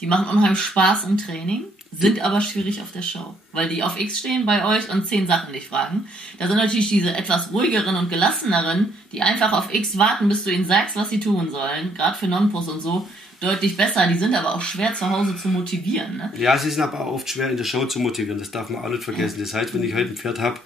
Die machen unheimlich Spaß im Training sind aber schwierig auf der Show, weil die auf X stehen bei euch und zehn Sachen nicht fragen. Da sind natürlich diese etwas ruhigeren und gelasseneren, die einfach auf X warten, bis du ihnen sagst, was sie tun sollen, gerade für Nonpus und so, deutlich besser. Die sind aber auch schwer zu Hause zu motivieren. Ne? Ja, sie sind aber auch oft schwer in der Show zu motivieren, das darf man auch nicht vergessen. Das heißt, wenn ich heute ein Pferd habe,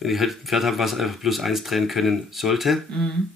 wenn ich heute ein Pferd habe, was einfach plus eins drehen können sollte, mhm.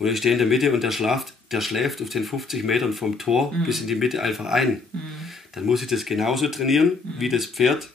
und ich stehe in der Mitte und der schlaft, der schläft auf den 50 Metern vom Tor mhm. bis in die Mitte einfach ein. Mhm dann muss ich das genauso trainieren mhm. wie das Pferd,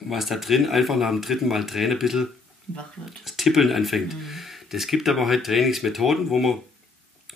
was da drin einfach nach dem dritten Mal Tränen ein bisschen das Tippeln anfängt. Mhm. Das gibt aber halt Trainingsmethoden, wo man,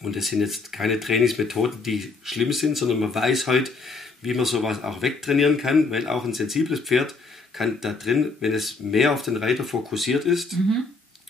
und das sind jetzt keine Trainingsmethoden, die schlimm sind, sondern man weiß halt, wie man sowas auch wegtrainieren kann, weil auch ein sensibles Pferd kann da drin, wenn es mehr auf den Reiter fokussiert ist, mhm.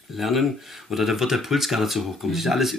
lernen, oder dann wird der Puls gar nicht so hoch kommen. Mhm. Ist, alles,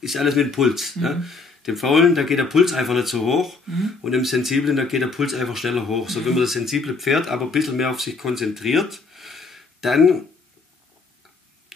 ist alles mit Puls. Mhm. Ja? Dem Faulen, da geht der Puls einfach nicht so hoch mhm. und im Sensiblen, da geht der Puls einfach schneller hoch. So, wenn man das sensible Pferd aber ein bisschen mehr auf sich konzentriert, dann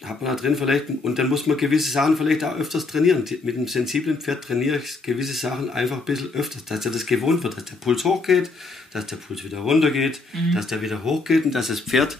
hat man da drin vielleicht, und dann muss man gewisse Sachen vielleicht auch öfters trainieren. Mit einem sensiblen Pferd trainiere ich gewisse Sachen einfach ein bisschen öfters, dass er das gewohnt wird, dass der Puls hochgeht, dass der Puls wieder runtergeht, mhm. dass der wieder hochgeht und dass das Pferd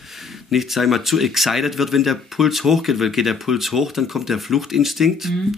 nicht, sag ich mal, zu excited wird, wenn der Puls hochgeht, weil geht der Puls hoch, dann kommt der Fluchtinstinkt. Mhm.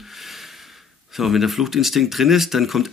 So, wenn der Fluchtinstinkt drin ist, dann kommt,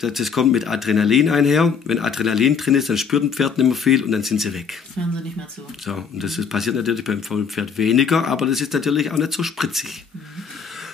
das kommt mit Adrenalin einher. Wenn Adrenalin drin ist, dann spürt ein Pferd nicht mehr viel und dann sind sie weg. Hören sie nicht mehr zu. So, und das ist, passiert natürlich beim Pferd weniger, aber das ist natürlich auch nicht so spritzig. Mhm.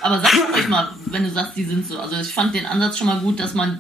Aber sag doch mal, wenn du sagst, die sind so, also ich fand den Ansatz schon mal gut, dass man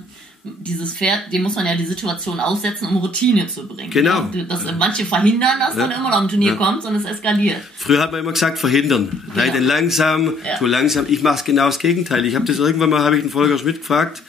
dieses Pferd, dem muss man ja die Situation aussetzen, um Routine zu bringen. Genau. Das, manche verhindern das ja. dann immer, noch im Turnier ja. kommt, sondern es eskaliert. Früher hat man immer gesagt, verhindern. Leiden ja. langsam, ja. tu langsam. Ich mache es genau das Gegenteil. Ich habe das irgendwann mal, habe ich den Volker Schmidt gefragt,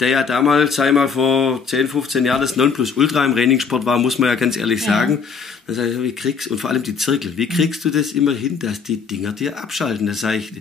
der ja damals, sei mal vor 10, 15 Jahren das Nonplusultra im Trainingssport war, muss man ja ganz ehrlich sagen. Da sage ich, wie kriegst und vor allem die Zirkel, wie kriegst du das immer hin, dass die Dinger dir abschalten? Da sage ich,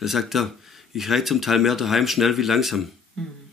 da sagt er, ich reite zum Teil mehr daheim schnell wie langsam. Mhm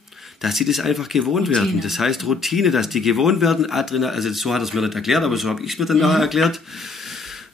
dass sie das einfach gewohnt Routine. werden. Das heißt Routine, dass die gewohnt werden, Adrenal, also so hat er es mir nicht erklärt, aber so habe ich es mir dann mhm. nachher erklärt.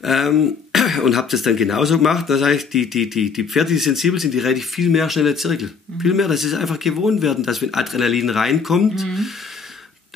Ähm, und habe das dann genauso gemacht. Da sage ich, die, die, die, die Pferde, die sensibel sind, die reite ich viel mehr schnelle Zirkel. Mhm. Viel mehr, dass sie einfach gewohnt werden, dass wenn Adrenalin reinkommt, mhm.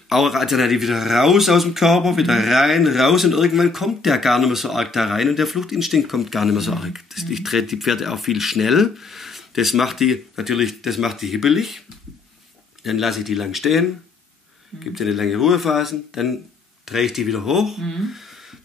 auch Adrenalin wieder raus aus dem Körper, wieder mhm. rein, raus und irgendwann kommt der gar nicht mehr so arg da rein und der Fluchtinstinkt kommt gar nicht mehr so mhm. arg. Das, ich trete die Pferde auch viel schnell. Das macht die natürlich, das macht die hibbelig. Dann lasse ich die lang stehen, mhm. gebe denen lange Ruhephasen, dann drehe ich die wieder hoch, mhm.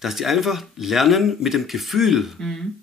dass die einfach lernen mit dem Gefühl, mhm.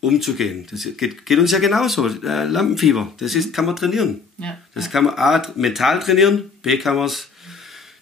umzugehen. Das geht, geht uns ja genauso. Äh, Lampenfieber, das ist, kann man trainieren. Ja. Das kann man A, mental trainieren, B, kann man es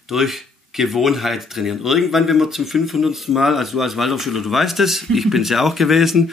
durch Gewohnheit trainieren. Irgendwann, wenn wir zum 500. Mal, also du als Waldorfschüler, du weißt es, ich bin es ja auch gewesen,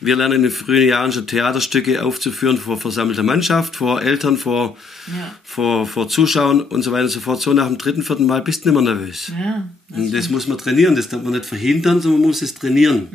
wir lernen in den frühen Jahren schon Theaterstücke aufzuführen vor versammelter Mannschaft, vor Eltern, vor, Ja. vor, vor Zuschauern und so weiter und so fort. So nach dem dritten, vierten Mal bist du nicht mehr nervös. Ja, Und das muss man trainieren, das darf man nicht verhindern, sondern man muss es trainieren.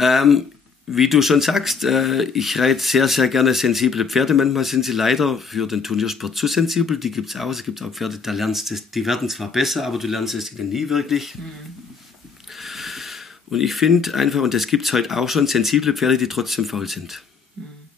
Ähm, wie du schon sagst, äh, ich reite sehr, sehr gerne sensible Pferde. Manchmal sind sie leider für den Turniersport zu sensibel. Die gibt es auch. Es gibt auch Pferde, da lernst du, es- die werden zwar besser, aber du lernst es ihnen nie wirklich. Und ich finde einfach, und das gibt es heute auch schon, sensible Pferde, die trotzdem faul sind.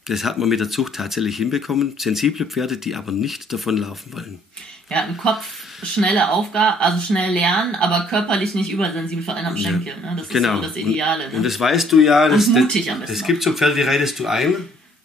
Das hat man mit der Zucht tatsächlich hinbekommen. Sensible Pferde, die aber nicht davonlaufen wollen. Ja, im Kopf schnelle Aufgabe, also schnell lernen, aber körperlich nicht übersensibel für einen am Schenkel. Ne? Das Genau. ist so das Ideale. Und, ne? und das weißt du ja. Das, mutig das, am besten auch. gibt so Pferde, die reitest du ein,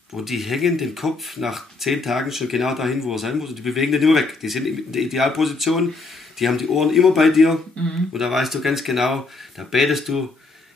wo die hängen den Kopf nach zehn Tagen schon genau dahin, wo er sein muss. Und die bewegen den immer weg. Die sind in der Idealposition, die haben die Ohren immer bei dir. Mhm. Und da weißt du ganz genau, da betest du,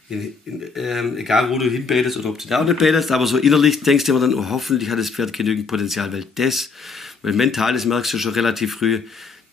in, in, ähm, egal wo du hinbetest oder ob du da auch nicht betest, aber so innerlich denkst du immer dann, oh, hoffentlich hat das Pferd genügend Potenzial, weil das, weil mental, das merkst du schon relativ früh,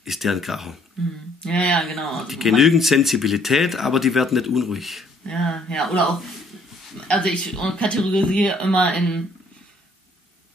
ist der ein Kracher. ja, ja, genau. Also, Genügend Sensibilität, aber die werden nicht unruhig. Ja, ja, oder auch, also ich kategorisiere immer in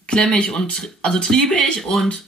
klemmig und, also triebig und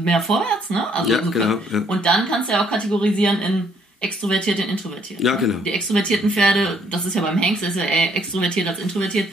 mehr vorwärts, ne? Also Ja, so genau, ja. Und dann kannst du ja auch kategorisieren in extrovertiert und introvertiert. Ja, ne? genau. Die extrovertierten Pferde, das ist ja beim Hengst, ist ja extrovertiert als introvertiert,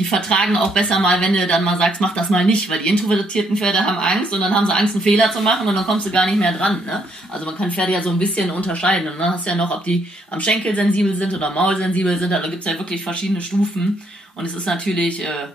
die vertragen auch besser mal, wenn du dann mal sagst, mach das mal nicht, weil die introvertierten Pferde haben Angst und dann haben sie Angst, einen Fehler zu machen und dann kommst du gar nicht mehr dran. Ne? Also man kann Pferde ja so ein bisschen unterscheiden und dann hast du ja noch, ob die am Schenkel sensibel sind oder maulsensibel sind, da gibt es ja wirklich verschiedene Stufen und es ist natürlich, äh,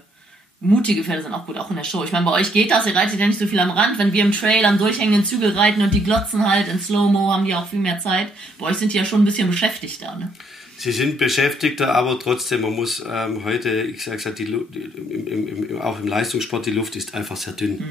mutige Pferde sind auch gut, auch in der Show. Ich meine, bei euch geht das, ihr reitet ja nicht so viel am Rand, wenn wir im Trail am durchhängenden Zügel reiten und die glotzen halt in Slow-Mo, haben die auch viel mehr Zeit. Bei euch sind die ja schon ein bisschen beschäftigt da, ne? Sie sind Beschäftigter, aber trotzdem, man muss ähm, heute, ich sage es die, Lu- die, im, im, im, auch im Leistungssport, die Luft ist einfach sehr dünn.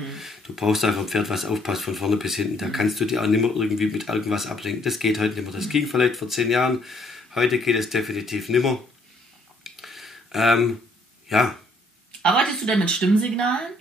Du brauchst einfach ein Pferd, was aufpasst von vorne bis hinten. Da kannst du dir auch nicht mehr irgendwie mit irgendwas ablenken. Das geht heute nicht mehr. Das ging vielleicht vor zehn Jahren. Heute geht es definitiv nicht mehr. Ähm, ja, Arbeitest du denn mit Stimmsignalen?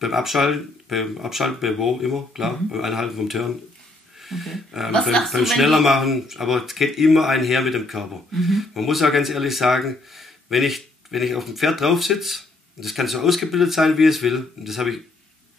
beim Abschalten, beim Abschalten, bei wo immer, klar, beim Einhalten vom Turn, Okay. Ähm, Was beim, beim du, schneller machen, aber es geht immer einher mit dem Körper. Man muss auch ganz ehrlich sagen, wenn ich, wenn ich auf dem Pferd drauf sitze, und das kann so ausgebildet sein, wie es will, und das habe ich,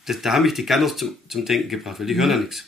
das, da haben mich die Gunners zum, zum Denken gebracht, weil die hören ja nichts.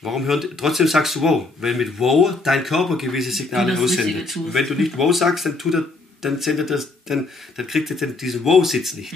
Warum hören die, trotzdem sagst du wow, weil mit wow dein Körper gewisse Signale aussendet. Und wenn du nicht wow sagst, dann tut er, dann sendet das, dann, dann kriegt er den, diesen wow-Sitz nicht.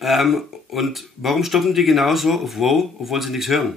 Ähm, und warum stoppen die genauso auf Wow, obwohl sie nichts hören?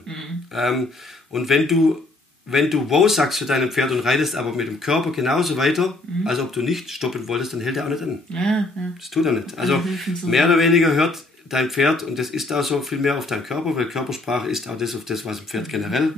Ähm, und wenn du, wenn du Wow sagst für dein Pferd und reitest aber mit dem Körper genauso weiter, als ob du nicht stoppen wolltest, dann hält er auch nicht an. Ja, ja. Das tut er nicht. Also mehr oder weniger hört dein Pferd, und das ist auch so viel mehr auf deinen Körper, weil Körpersprache ist auch das auf das, was ein Pferd generell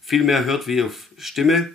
viel mehr hört wie auf Stimme.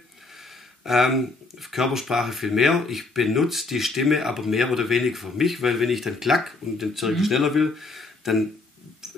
Ähm, Körpersprache viel mehr. Ich benutze die Stimme aber mehr oder weniger für mich, weil wenn ich dann klack und den Zirkel schneller will, dann,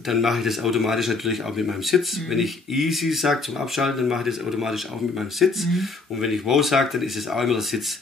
dann mache ich das automatisch natürlich auch mit meinem Sitz. Wenn ich easy sage zum Abschalten, dann mache ich das automatisch auch mit meinem Sitz. Und wenn ich wow sage, dann ist es auch immer der Sitz.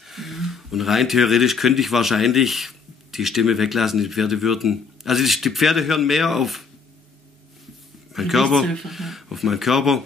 Und rein theoretisch könnte ich wahrscheinlich die Stimme weglassen, die Pferde würden. Also die Pferde hören mehr auf meinen Körper, auf meinen Körper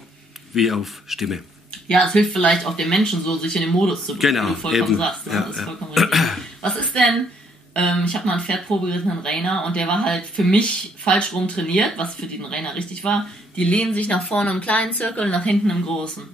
wie auf Stimme. Ja, es hilft vielleicht auch dem Menschen so, sich in den Modus zu bringen, Genau, wie du vollkommen eben. sagst. ne? Ja, das ist ja. vollkommen richtig. Was ist denn, ähm, ich habe mal ein Pferd proberitten, einen Rainer, und der war halt für mich falsch rum trainiert, was für den Rainer richtig war. Die lehnen sich nach vorne im kleinen Zirkel, nach hinten im großen.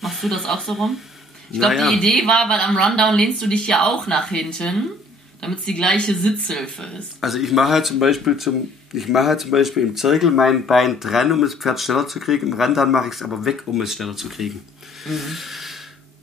Machst du das auch so rum? Ich glaube, Naja. die Idee war, weil am Rundown lehnst du dich ja auch nach hinten, damit es die gleiche Sitzhilfe ist. Also ich mache halt zum Beispiel zum, ich mache zum Beispiel im Zirkel mein Bein dran, um das Pferd schneller zu kriegen. Im Randan mache ich es aber weg, um es schneller zu kriegen.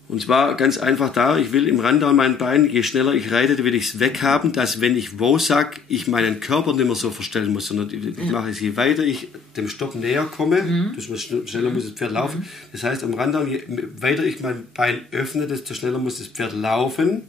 Und zwar ganz einfach da, ich will im Randan mein Bein, je schneller ich reite, will ich es weghaben, dass wenn ich wo sag, ich meinen Körper nicht mehr so verstellen muss, sondern ich, mache es, je weiter ich dem Stopp näher komme, desto schn- schneller muss das Pferd laufen. Das heißt, am Randan, je weiter ich mein Bein öffne, desto schneller muss das Pferd laufen.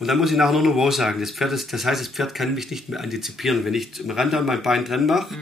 Und dann muss ich nachher nur noch Wow sagen. Das, Pferd ist, das heißt, das Pferd kann mich nicht mehr antizipieren. Wenn ich im Randall mein Bein dran mache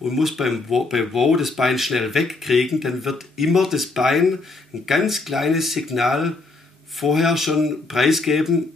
und muss beim wow, bei Wow das Bein schnell wegkriegen, dann wird immer das Bein ein ganz kleines Signal vorher schon preisgeben,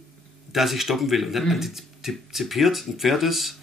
dass ich stoppen will. Und dann antizipiert ein Pferd ist.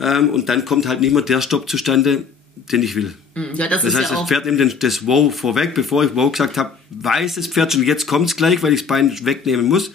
Ähm, und dann kommt halt nicht mehr der Stopp zustande, den ich will. Ja, das, Das heißt, ja das. Pferd nimmt den- das Wow vorweg, bevor ich Wow gesagt habe, weiß das Pferd schon, jetzt kommt es gleich, weil ich das Bein wegnehmen muss.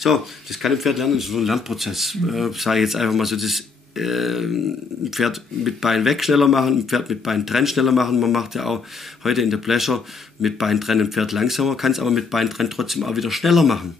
So, das kann ein Pferd lernen, das ist so ein Lernprozess. Äh, sage ich jetzt einfach mal so, das äh, ein Pferd mit Bein weg schneller machen, ein Pferd mit Bein dran schneller machen. Man macht ja auch heute in der Pleasure mit Bein dran ein Pferd langsamer, kann es aber mit Bein dran trotzdem auch wieder schneller machen.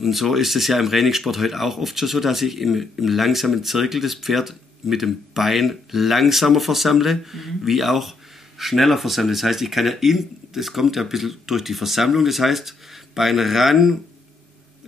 Und so ist es ja im Trainingssport heute auch oft schon so, dass ich im, im langsamen Zirkel das Pferd mit dem Bein langsamer versammle, wie auch schneller versammle. Das heißt, ich kann ja in, das kommt ja ein bisschen durch die Versammlung, das heißt, Bein ran,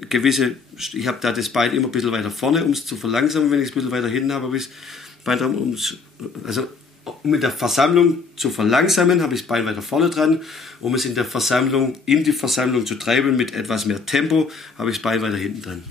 gewisse, ich habe da das Bein immer ein bisschen weiter vorne, um es zu verlangsamen, wenn ich es ein bisschen weiter hinten habe, habe ich Bein dran, um's, also um mit der Versammlung zu verlangsamen, habe ich das Bein weiter vorne dran, um es in der Versammlung, in die Versammlung zu treiben mit etwas mehr Tempo, habe ich das Bein weiter hinten dran.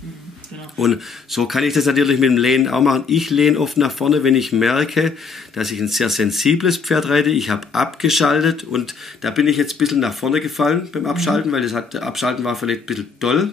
Und so kann ich das natürlich mit dem Lehnen auch machen. Ich lehne oft nach vorne, wenn ich merke, dass ich ein sehr sensibles Pferd reite. Ich habe abgeschaltet und da bin ich jetzt ein bisschen nach vorne gefallen beim Abschalten, weil das hat, Abschalten war vielleicht ein bisschen doll.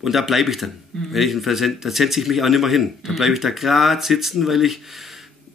Und da bleibe ich dann. Wenn ich, ein Versend- da setze ich mich auch nicht mehr hin. Da bleibe ich da gerade sitzen, weil ich,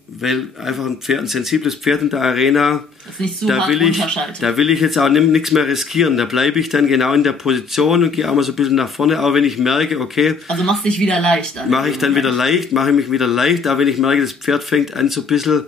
weil einfach ein, Pferd, ein sensibles Pferd in der Arena, Das nicht so da will ich, da will ich jetzt auch nichts mehr riskieren. Da bleibe ich dann genau in der Position und gehe auch mal so ein bisschen nach vorne, auch wenn ich merke, okay, Also machst dich wieder leicht an. mache ich dann wieder leicht, mache ich mich wieder leicht, auch wenn ich merke, das Pferd fängt an so ein bisschen,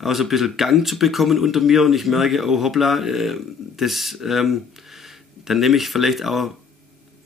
auch so ein bisschen Gang zu bekommen unter mir und ich merke, oh hoppla, äh, das, ähm, dann nehme ich vielleicht auch,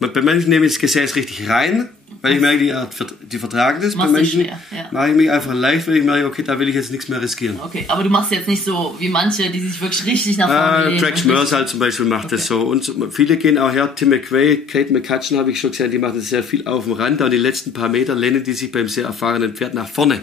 bei manchen nehme ich das Gesäß richtig rein, weil ich merke, die, äh, die vertragen das. Bei schwer, ja. mache ich mich einfach leicht, weil ich merke, okay, da will ich jetzt nichts mehr riskieren. Okay, aber du machst jetzt nicht so wie manche, die sich wirklich richtig nach vorne Äh, lehnen. Drax und Mercer halt zum Beispiel macht das so. Und viele gehen auch her, Tim McQuay, Kate McCutcheon habe ich schon gesehen, die machen das sehr viel auf dem Rand. Und die letzten paar Meter lehnen die sich beim sehr erfahrenen Pferd nach vorne.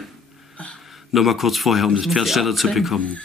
Nochmal kurz vorher, um das Pferd schneller zu bekommen.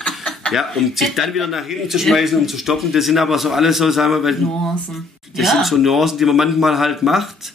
Ja, um sich dann wieder nach hinten zu schmeißen, um zu stoppen. Das sind aber so alles so, sagen wir, weil Nuancen. das ja. sind so Nuancen, die man manchmal halt macht,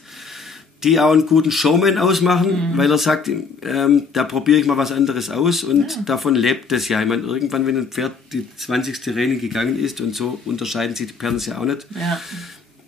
die auch einen guten Showman ausmachen, Mhm. weil er sagt, ähm, da probiere ich mal was anderes aus und davon lebt es ja. Ich meine, irgendwann, wenn ein Pferd die 20. Rennen gegangen ist und so unterscheiden sich die Pferden ja auch nicht, ja.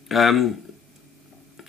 ähm,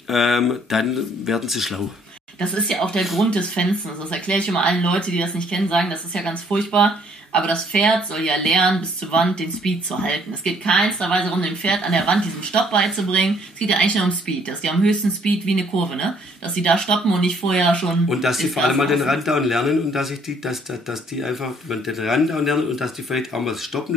ähm, dann werden sie schlau. Das ist ja auch der Grund des Fenstens. Das erkläre ich immer allen Leuten, die das nicht kennen, sagen, das ist ja ganz furchtbar. Aber das Pferd soll ja lernen, bis zur Wand den Speed zu halten. Es geht keinster Weise darum, dem Pferd an der Wand diesen Stopp beizubringen. Es geht ja eigentlich nur um Speed, dass die am höchsten Speed wie eine Kurve, ne? Dass sie da stoppen und nicht vorher schon. Und dass die den vor allem mal den. Rundown lernen und dass ich die, dass, dass, dass die einfach den Rundown lernen und dass die vielleicht auch mal Stoppen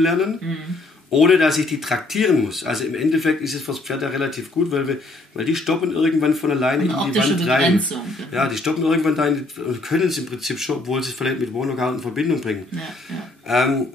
lernen, Mhm. Ohne dass ich die traktieren muss. Also im Endeffekt ist es fürs Pferd ja relativ gut, weil, wir, weil die stoppen irgendwann von alleine Eine in die Wand rein. Begrenzung, genau. Ja, die stoppen irgendwann da und können es im Prinzip schon, obwohl sie es vielleicht mit Wohnlokaten in Verbindung bringen. Ja, ja. Ähm,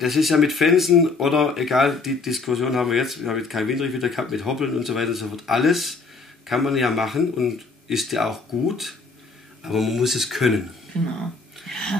das ist ja mit Fensen oder egal, die Diskussion haben wir jetzt, wir haben jetzt kein Windrich wieder gehabt mit Hoppeln und so weiter und so fort. Alles kann man ja machen und ist ja auch gut, aber man muss es können. Genau.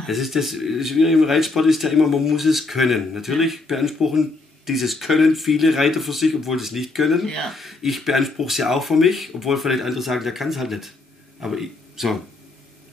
Das ist das Schwierige im Reitsport ist ja immer, man muss es können. Natürlich beanspruchen dieses Können viele Reiter für sich, obwohl sie es nicht können. Ja. Ich beanspruche es ja auch für mich, obwohl vielleicht andere sagen, der kann es halt nicht. Aber ich, so,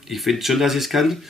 ich finde schon, dass ich es kann.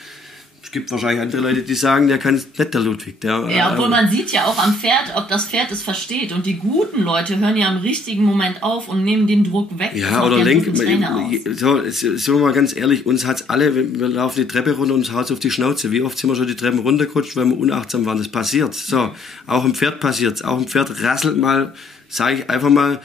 Es gibt wahrscheinlich andere Leute, die sagen, der kann es nicht, der Ludwig. Der, Ja, obwohl äh, man sieht ja auch am Pferd, ob das Pferd es versteht. Und die guten Leute hören ja im richtigen Moment auf und nehmen den Druck weg. Ja, oder einen lenk. guten Trainer aus. So, wir mal ganz ehrlich, uns hat's alle, wir laufen die Treppe runter und uns haut's auf die Schnauze. Wie oft sind wir schon die Treppen runtergerutscht, weil wir unachtsam waren? Das passiert. So, auch im Pferd passiert's. Auch im Pferd rasselt mal, sage ich einfach mal,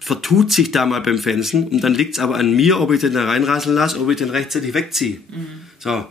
vertut sich da mal beim Fensen und dann liegt's aber an mir, ob ich den da reinrasseln lasse, ob ich den rechtzeitig wegziehe. So.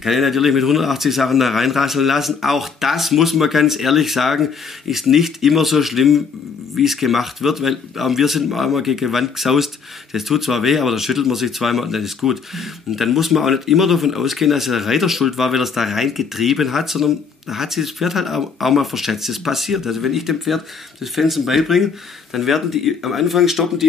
Kann ich natürlich mit 180 Sachen da reinrasseln lassen. Auch das muss man ganz ehrlich sagen, ist nicht immer so schlimm, wie es gemacht wird, weil ähm, wir sind mal einmal gegen Wand gesaust. Das tut zwar weh, aber da schüttelt man sich zweimal und dann ist gut. Und dann muss man auch nicht immer davon ausgehen, dass der Reiter schuld war, weil er es da reingetrieben hat, sondern da hat sich das Pferd halt auch, auch mal verschätzt. Das passiert. Also wenn ich dem Pferd das Fenster beibringe, dann werden die, am Anfang stoppen die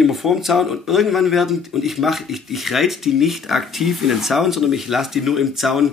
immer vorm Zaun und irgendwann werden, und ich mache, ich, ich reite die nicht aktiv in den Zaun, sondern ich lasse die nur im Zaun.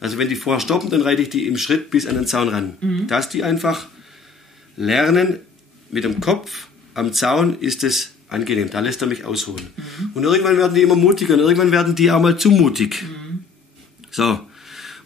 Also wenn die vorher stoppen, dann reite ich die im Schritt bis an den Zaun ran. Dass die einfach lernen, mit dem Kopf am Zaun ist es angenehm. Da lässt er mich ausholen. Und irgendwann werden die immer mutiger und irgendwann werden die auch mal zu mutig. So.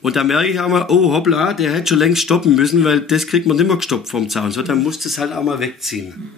Und da merke ich auch mal, oh hoppla, der hätte schon längst stoppen müssen, weil das kriegt man nicht mehr gestoppt vom Zaun. So, dann muss das halt auch mal wegziehen.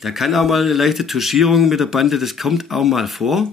Da kann auch mal eine leichte Tuschierung mit der Bande, das kommt auch mal vor.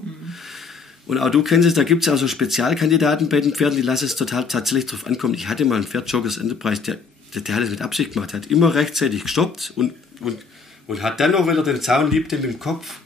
Und auch du kennst es, da gibt es auch so Spezialkandidaten bei den Pferden, die lassen es total tatsächlich drauf ankommen. Ich hatte mal ein Pferd, Jokers Enterprise, der, der, der hat es mit Absicht gemacht, hat immer rechtzeitig gestoppt und, und, und hat dann noch, wenn er den Zaun liebte, mit dem Kopf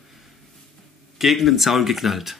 gegen den Zaun geknallt.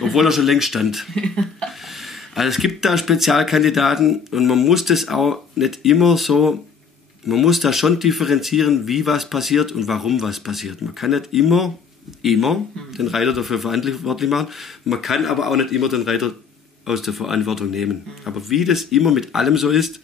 Obwohl er schon längst stand. Also es gibt da Spezialkandidaten und man muss das auch nicht immer so, man muss da schon differenzieren, wie was passiert und warum was passiert. Man kann nicht immer, immer den Reiter dafür verantwortlich machen. Man kann aber auch nicht immer den Reiter aus der Verantwortung nehmen. Aber wie das immer mit allem so ist,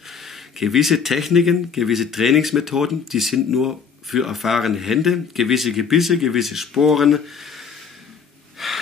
gewisse Techniken, gewisse Trainingsmethoden, die sind nur für erfahrene Hände, gewisse Gebisse, gewisse Sporen,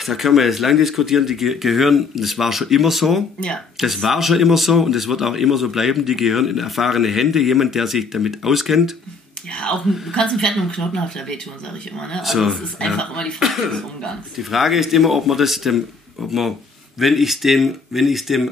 da können wir jetzt lang diskutieren, die gehören, das war schon immer so. Ja. Das war schon immer so und das wird auch immer so bleiben. Die gehören in erfahrene Hände, jemand, der sich damit auskennt. Ja, auch du kannst dem Pferd nur knotenhafter wehtun, sage ich immer. Ne? Also es ist einfach ja. immer die Frage des Umgangs. Die Frage ist immer, ob man das dem, ob man, wenn ich dem, wenn ich dem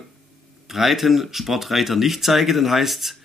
breiten Sportreiter nicht zeige, dann heißt es,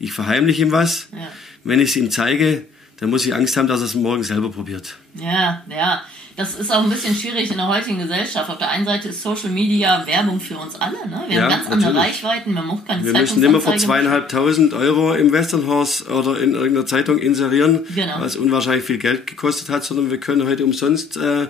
ich verheimliche ihm was. Ja. Wenn ich es ihm zeige, dann muss ich Angst haben, dass er es morgen selber probiert. Ja, ja das ist auch ein bisschen schwierig in der heutigen Gesellschaft. Auf der einen Seite ist Social Media Werbung für uns alle. Ne? Wir ja, haben ganz natürlich. andere Reichweiten, man muss keine Wir müssen immer für zweieinhalbtausend Euro im Westernhaus oder in irgendeiner Zeitung inserieren, genau. was unwahrscheinlich viel Geld gekostet hat, sondern wir können heute umsonst äh,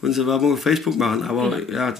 unsere Werbung auf Facebook machen. Aber genau. ja.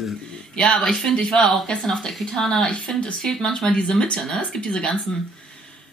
Ja, aber ich finde, ich war auch gestern auf der Quitana, ich finde, es fehlt manchmal diese Mitte. Ne? Es gibt diese ganzen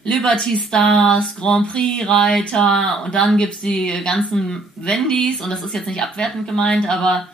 Liberty Stars, Grand Prix Reiter und dann gibt es die ganzen Wendys und das ist jetzt nicht abwertend gemeint, aber.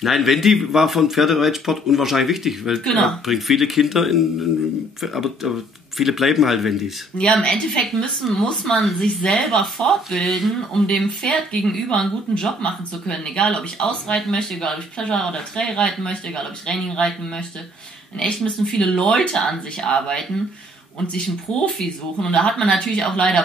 Nein, Wendy war von Pferdereitsport unwahrscheinlich wichtig, weil genau. er bringt viele Kinder in, in aber, aber, viele bleiben halt Wendys. Ja, im Endeffekt müssen, muss man sich selber fortbilden, um dem Pferd gegenüber einen guten Job machen zu können. Egal, ob ich ausreiten möchte, egal, ob ich Pleasure oder Trail reiten möchte, egal, ob ich Training reiten möchte. In echt müssen viele Leute an sich arbeiten und sich einen Profi suchen. Und da hat man natürlich auch leider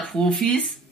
Profis,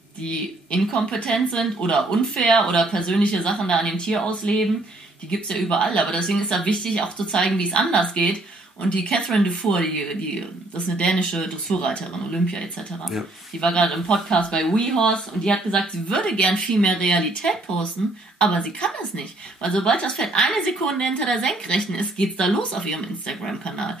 die inkompetent sind oder unfair oder persönliche Sachen da an dem Tier ausleben. Die gibt es ja überall. Aber deswegen ist da wichtig, auch zu zeigen, wie es anders geht und die Catherine Dufour, die, die, das ist eine dänische Dressurreiterin, Olympia etc. Ja. Die war gerade im Podcast bei WeHorse und die hat gesagt, sie würde gern viel mehr Realität posten, aber sie kann es nicht. Weil sobald das Pferd eine Sekunde hinter der Senkrechten ist, geht's da los auf ihrem Instagram-Kanal.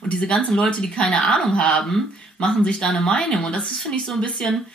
Und diese ganzen Leute, die keine Ahnung haben, machen sich da eine Meinung. Und das ist, finde ich, so ein bisschen,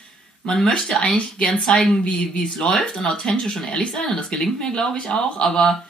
man möchte eigentlich gern zeigen, wie, wie es läuft und authentisch und ehrlich sein. Und das gelingt mir, glaube ich, auch. Aber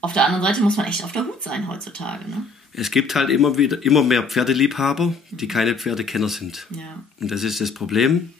auf der anderen Seite muss man echt auf der Hut sein heutzutage. Ne? Es gibt halt immer wieder immer mehr Pferdeliebhaber, die keine Pferdekenner sind. Ja. Und das ist das Problem.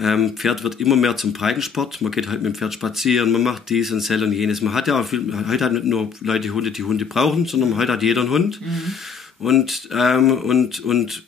Ähm, Pferd wird immer mehr zum Breitensport. Man geht halt mit dem Pferd spazieren, man macht dies und das und jenes. Man hat ja viel, heute hat nicht nur Leute Hunde, die Hunde brauchen, sondern heute hat jeder einen Hund. Mhm. Und, ähm, und, und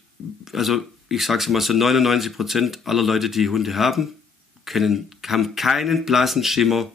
also ich sage es mal so, 99 Prozent aller Leute, die Hunde haben, können, haben keinen blassen Schimmer.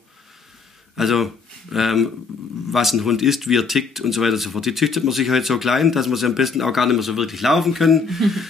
Also ähm, was ein Hund ist, wie er tickt und so weiter und so fort. Die züchtet man sich halt so klein, dass man sie am besten auch gar nicht mehr so wirklich laufen können.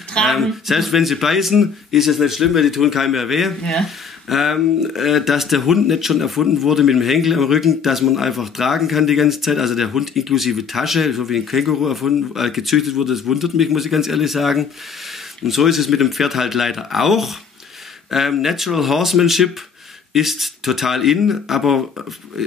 ähm, selbst wenn sie beißen, ist es nicht schlimm, weil die tun keinem mehr weh. Ja. Ähm, äh, dass der Hund nicht schon erfunden wurde mit dem Henkel am Rücken, dass man einfach tragen kann die ganze Zeit. Also der Hund inklusive Tasche, so wie ein Känguru erfunden, äh, gezüchtet wurde, das wundert mich, muss ich ganz ehrlich sagen. Und so ist es mit dem Pferd halt leider auch. Ähm, Natural Horsemanship ist total in, aber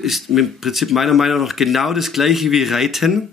ist im Prinzip meiner Meinung nach genau das gleiche wie Reiten,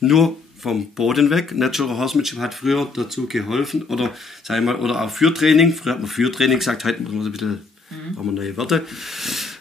nur vom Boden weg. Natural Horsemanship hat früher dazu geholfen oder wir mal, oder auch Führtraining. Früher hat man Führtraining gesagt, heute muss man ein bisschen, mhm. haben wir neue Wörter.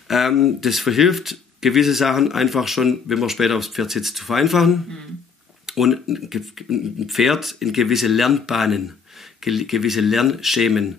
Ähm, das verhilft, gewisse Sachen einfach schon, wenn man später aufs Pferd sitzt, zu vereinfachen. Mhm. Und ein Pferd in gewisse Lernbahnen, gewisse Lernschemen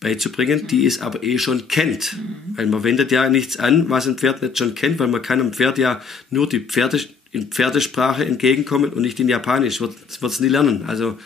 beizubringen, die es aber eh schon kennt. Weil man wendet ja nichts an, was ein Pferd nicht schon kennt, weil man kann einem Pferd ja nur die Pferde, in Pferdesprache entgegenkommen und nicht in Japanisch. Das wird es nie lernen. Also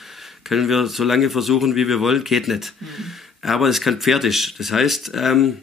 können wir so lange versuchen, wie wir wollen, geht nicht. Mhm. Aber es kann Pferdisch. Das heißt, ähm,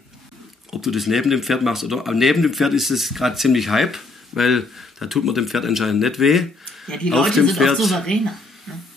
ob du das neben dem Pferd machst oder neben dem Pferd ist es gerade ziemlich Hype, weil da tut man dem Pferd anscheinend nicht weh. Ja, die Leute sind Pferd, auch souveräner.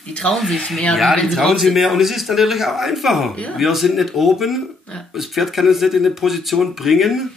Die trauen sich mehr. Ja, die trauen sich mehr und es ist natürlich auch einfacher. Ja. Wir sind nicht oben, ja. das Pferd kann uns nicht in eine Position bringen,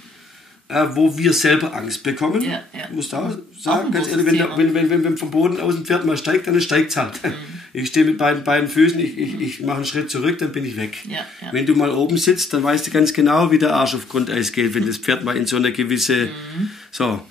äh, wo wir selber Angst bekommen. Ja, ja. Muss da sagen, ganz ehrlich, wenn, wenn, wenn, wenn, wenn vom Boden aus ein Pferd mal steigt, dann steigt es halt. Mhm. Ich stehe mit beiden, beiden Füßen, ich, ich, ich mache einen Schritt zurück, dann bin ich weg. Ja. Wenn du mal oben sitzt, dann weißt du ganz genau, wie der Arsch auf Grundeis geht, wenn das Pferd mal in so eine gewisse. Mhm. So.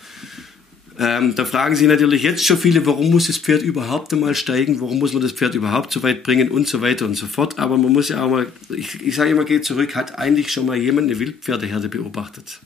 Ähm, da fragen sich natürlich jetzt schon viele, warum muss das Pferd überhaupt einmal steigen, warum muss man das Pferd überhaupt so weit bringen und so weiter und so fort. Aber man muss ja auch mal, ich, ich sage immer, geht zurück, hat eigentlich schon mal jemand eine Wildpferdeherde beobachtet?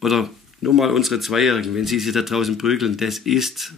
Oder nur mal unsere Zweijährigen, wenn sie sich da draußen prügeln, das ist,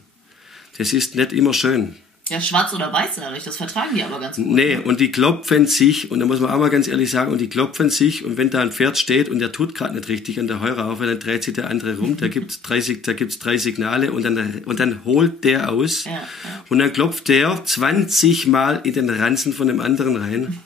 das ist nicht immer schön. Ja, schwarz oder weiß, ich, das vertragen die aber ganz gut. Nee, und die klopfen sich, und da muss man auch mal ganz ehrlich sagen, und die klopfen sich, und wenn da ein Pferd steht und der tut gerade nicht richtig an der Heuraufe, dann dreht sich der andere rum, da gibt es drei, da gibt's drei Signale und dann, und dann holt der aus Ja, ja. und dann klopft der 20 Mal in den Ranzen von dem anderen rein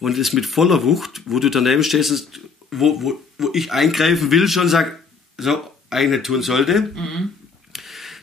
und ist mit voller Wucht, wo du daneben stehst, und wo, wo, wo ich eingreifen will, schon sag, so, eigentlich tun sollte. Mhm.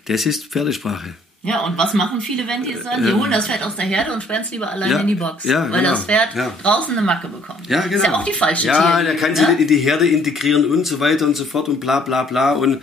Das ist Pferdesprache. Ja, und was machen viele, wenn die es dann? Die holen das Pferd aus der Herde und sperren es lieber allein Ja, in die Box. ja, weil genau, das Pferd ja. draußen eine Macke bekommt. Ja, genau. Ist ja auch die falsche Ja, Theorie, der kann ne? sich nicht in die Herde integrieren und so weiter und so fort und bla bla bla. Und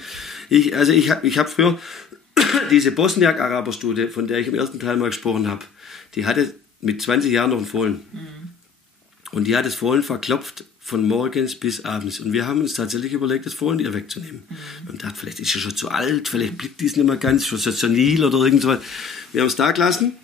ich, also ich habe ich hab früher diese Bosniak-Araber-Studie, von der ich im ersten Teil mal gesprochen habe, die hatte mit 20 Jahren noch einen Fohlen. Mhm. Und die hat das Fohlen verklopft von morgens bis abends. Und wir haben uns tatsächlich überlegt, das Fohlen ihr wegzunehmen. Mhm. Wir haben gedacht, vielleicht ist sie schon zu alt, vielleicht blickt die es nicht mehr ganz, schon so senil oder irgend so was. Wir haben es da gelassen.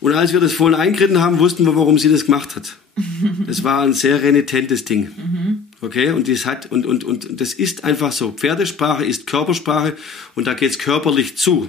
Und als wir das Fohlen eingeritten haben, wussten wir, warum sie das gemacht hat. Das war ein sehr renitentes Ding. Okay, und das hat, und, und, und das ist einfach so. Pferdesprache ist Körpersprache und da geht's körperlich zu.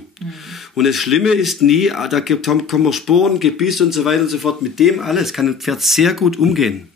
Und das Schlimme ist nie, ah, da gibt- kommen wir Sporen, Gebiss und so weiter und so fort. Mit dem alles kann ein Pferd sehr gut umgehen.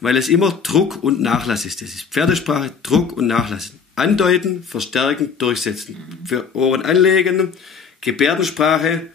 Weil es immer Druck und Nachlass ist. Das ist Pferdesprache, Druck und Nachlass. Andeuten, verstärken, durchsetzen. Für Ohren anlegen, Gebärdensprache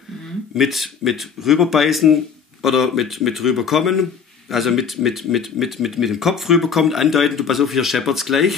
mit, mit rüberbeißen oder mit, mit rüberkommen. Also mit, mit, mit, mit, mit, mit dem Kopf rüberkommen, andeuten, du pass auf, hier scheppert's gleich.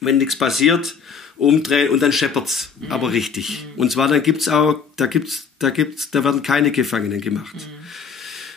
Wenn nichts passiert, umdrehen und dann scheppert's, aber richtig. Und zwar dann gibt's auch, da gibt's, da gibt's, da werden keine Gefangenen gemacht.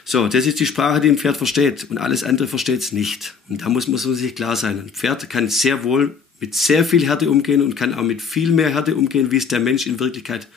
So, das ist die Sprache, die ein Pferd versteht. Und alles andere versteht es nicht. Und da muss man sich klar sein. Ein Pferd kann sehr wohl mit sehr viel Härte umgehen und kann auch mit viel mehr Härte umgehen, wie es der Mensch in Wirklichkeit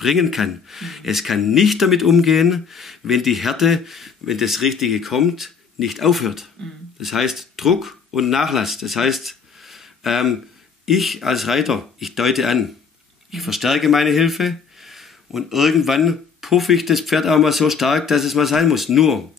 bringen kann. Es kann nicht damit umgehen, wenn die Härte, wenn das Richtige kommt, nicht aufhört. Das heißt Druck und Nachlass. Das heißt, ähm, ich als Reiter, ich deute an. Ich verstärke meine Hilfe und irgendwann puffe ich das Pferd auch mal so stark, dass es mal sein muss. Nur,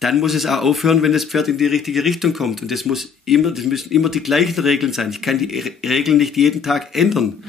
dann muss es auch aufhören, wenn das Pferd in die richtige Richtung kommt. Und das muss immer, das müssen immer die gleichen Regeln sein. Ich kann die Re- Regeln nicht jeden Tag ändern.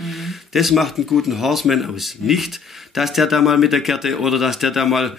Das macht einen guten Horseman aus. Nicht, dass der da mal mit der Kette oder dass der da mal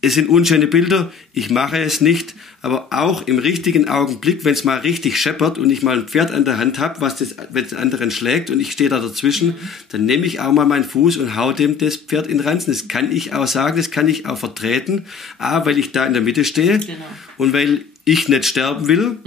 es sind unschöne Bilder, ich mache es nicht, aber auch im richtigen Augenblick, wenn es mal richtig scheppert und ich mal ein Pferd an der Hand habe, was das, wenn es anderen schlägt und ich stehe da dazwischen, dann nehme ich auch mal meinen Fuß und hau dem das Pferd in den Ranzen. Das kann ich auch sagen, das kann ich auch vertreten. A, weil ich da in der Mitte stehe Genau. und weil ich nicht sterben will.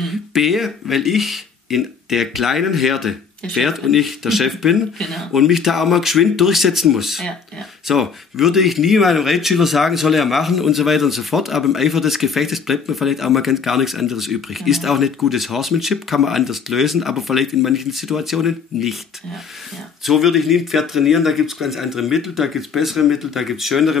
B, weil ich in der kleinen Herde Der Pferd und ich der Chef bin Genau. und mich da auch mal geschwind durchsetzen muss. Ja, ja. So, würde ich nie meinem Reitschüler sagen, soll er machen und so weiter und so fort, aber im Eifer des Gefechtes bleibt mir vielleicht auch mal ganz, gar nichts anderes übrig. Ist auch nicht gutes Horsemanship, kann man anders lösen, aber vielleicht in manchen Situationen nicht. Ja, ja. So würde ich nie ein Pferd trainieren, da gibt es ganz andere Mittel, da gibt es bessere Mittel, da gibt es schönere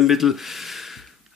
Mittel.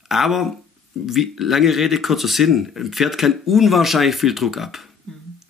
Aber, wie, lange Rede, kurzer Sinn, ein Pferd kann unwahrscheinlich viel Druck ab,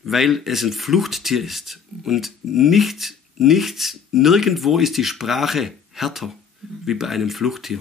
weil es ein Fluchttier ist. Und nicht, nichts, nirgendwo ist die Sprache härter wie bei einem Fluchttier.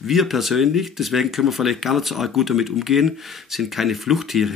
Wir persönlich, deswegen können wir vielleicht gar nicht so arg gut damit umgehen, sind keine Fluchttiere.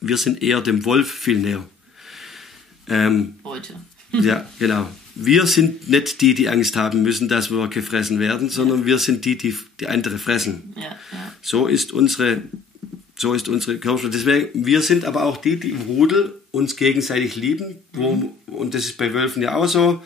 Wir sind eher dem Wolf viel näher. Ähm, Heute. ja, genau. Wir sind nicht die, die Angst haben müssen, dass wir gefressen werden, sondern wir sind die, die, die andere fressen. Ja, ja. So ist unsere, so ist unsere Körpersprache. Deswegen, wir sind aber auch die, die im Rudel uns gegenseitig lieben. Wo, und das ist bei Wölfen ja auch so.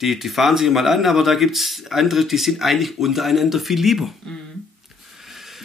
Die, die fahren sich mal an, aber da gibt es andere, die sind eigentlich untereinander viel lieber.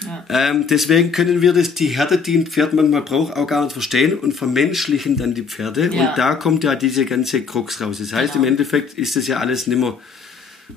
Ja. Ähm, deswegen können wir das, die Härte, die ein Pferd manchmal braucht, auch gar nicht verstehen und vermenschlichen dann die Pferde. Ja. Und da kommt ja diese ganze Krux raus. Das heißt, Genau. im Endeffekt ist das ja alles nimmer,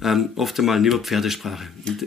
ähm, oft einmal nimmer Pferdesprache. Und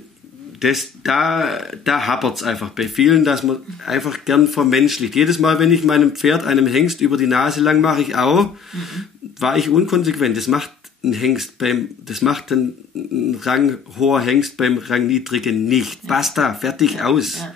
das, da, da hapert es einfach bei vielen, dass man einfach gern vermenschlicht. Jedes Mal, wenn ich meinem Pferd einem Hengst über die Nase lang mache, ich auch, war ich unkonsequent. Das macht ein Hengst beim, das macht ein Rang hoher Hengst beim Rang niedrigen nicht. Ja. Basta, fertig ja, aus. Ja,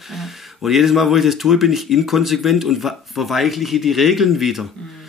und jedes Mal, wo ich das tue, bin ich inkonsequent und verweichliche die Regeln wieder. Mhm.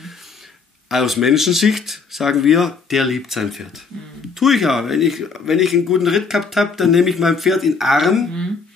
Aus Menschensicht sagen wir, der liebt sein Pferd. Mhm. Tue ich auch. Wenn ich, wenn ich einen guten Ritt gehabt habe, dann nehme ich mein Pferd in den Arm, mhm.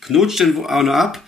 knutscht den auch noch ab,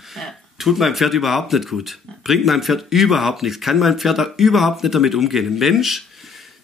tut meinem Pferd überhaupt nicht gut. Bringt meinem Pferd überhaupt nichts. Kann mein Pferd da überhaupt nicht damit umgehen. Ein Mensch,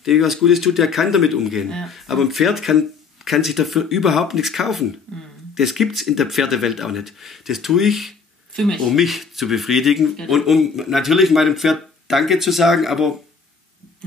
der was Gutes tut, der kann damit umgehen. Ja. Aber ein Pferd kann, kann sich dafür überhaupt nichts kaufen. Mhm. Das gibt es in der Pferdewelt auch nicht. Das tue ich, mich. um mich zu befriedigen genau. und um natürlich meinem Pferd Danke zu sagen, aber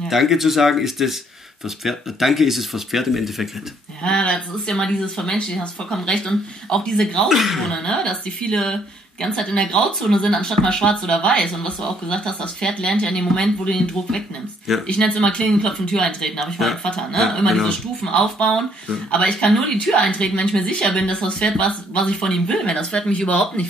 ja. Danke zu sagen ist das fürs Pferd, Danke ist es fürs Pferd im Endeffekt nicht. Ja, das ist ja mal dieses Vermenschlichen, hast vollkommen recht. Und auch diese Grauzone, ne? dass die viele ganze Zeit in der Grauzone sind, anstatt mal schwarz oder weiß. Und was du auch gesagt hast, das Pferd lernt ja in dem Moment, wo du den Druck wegnimmst. Ja. Ich nenne es immer Klingenklopfen, Tür eintreten, habe ich ja. meinem Vater, ne? Ja, immer genau. diese Stufen aufbauen. Ja. Aber ich kann nur die Tür eintreten, wenn ich mir sicher bin, dass das Pferd was, was ich von ihm will. Wenn das Pferd mich überhaupt nicht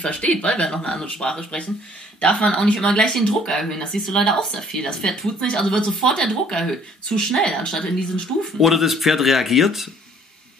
versteht, weil wir noch eine andere Sprache sprechen, darf man auch nicht immer gleich den Druck erhöhen. Das siehst du leider auch sehr viel. Das Pferd tut es nicht, also wird sofort der Druck erhöht. Zu schnell, anstatt in diesen Stufen. Oder das Pferd reagiert,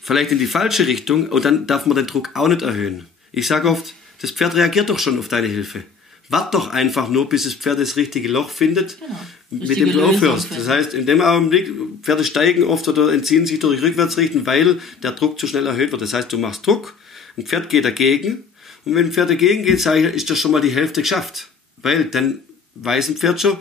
vielleicht in die falsche Richtung, und dann darf man den Druck auch nicht erhöhen. Ich sage oft, das Pferd reagiert doch schon auf deine Hilfe. Wart doch einfach nur, bis das Pferd das richtige Loch findet, genau. mit dem du aufhörst. Das heißt, in dem Augenblick, Pferde steigen oft oder entziehen sich durch Rückwärtsrichten, weil der Druck zu schnell erhöht wird. Das heißt, du machst Druck, ein Pferd geht dagegen, und wenn ein Pferd dagegen geht, sage ich, ist das schon mal die Hälfte geschafft. Weil dann weiß ein Pferd schon,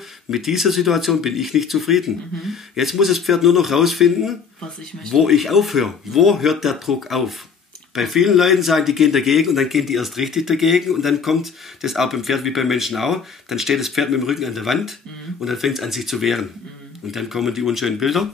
mit dieser Situation bin ich nicht zufrieden. Mhm. Jetzt muss das Pferd nur noch rausfinden, ich wo ich aufhöre. Wo hört der Druck auf? Bei vielen Leuten sagen, die gehen dagegen und dann gehen die erst richtig dagegen und dann kommt das auch beim Pferd wie beim Menschen auch. Dann steht das Pferd mit dem Rücken an der Wand mhm. und dann fängt es an sich zu wehren. Mhm. Und dann kommen die unschönen Bilder.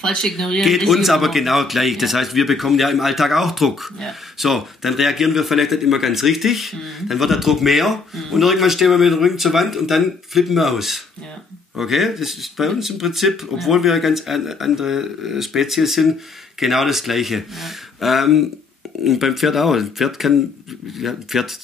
Falsch ignorieren. Geht uns aber genau gleich. Ja. Das heißt, wir bekommen ja im Alltag auch Druck. Ja. So, dann reagieren wir vielleicht nicht immer ganz richtig. Mhm. Dann wird der Druck mehr mhm. und irgendwann stehen wir mit dem Rücken zur Wand und dann flippen wir aus. Ja. Okay, das ist bei uns im Prinzip, obwohl wir ganz andere äh, Spezies sind, genau das Gleiche. Ähm, und beim Pferd auch. Ein Pferd kann, Pferd,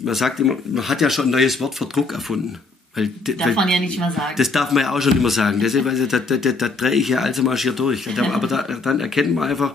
man sagt immer, man hat ja schon ein neues Wort für Druck erfunden. Weil, darf weil, man ja nicht mal sagen. Das darf man ja auch schon immer sagen. Deshalb, also, da, da, da, da drehe ich ja also marschiert durch. Aber da, dann erkennt man einfach,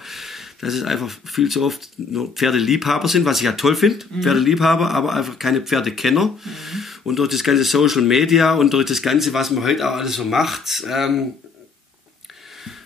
dass es einfach viel zu oft nur Pferdeliebhaber sind, was ich ja toll finde. Mhm. Pferdeliebhaber, aber einfach keine Pferdekenner. Mhm. Und durch das ganze Social Media und durch das Ganze, was man heute auch alles so macht, ähm,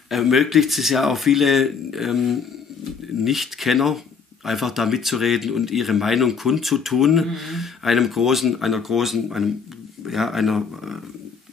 ermöglicht es ja auch viele ähm, Nichtkenner einfach da mitzureden und ihre Meinung kundzutun, mhm. einem großen, einer großen, einem, ja, einer,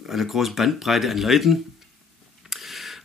äh, einer großen Bandbreite an Leuten.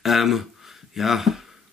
Ähm, ja.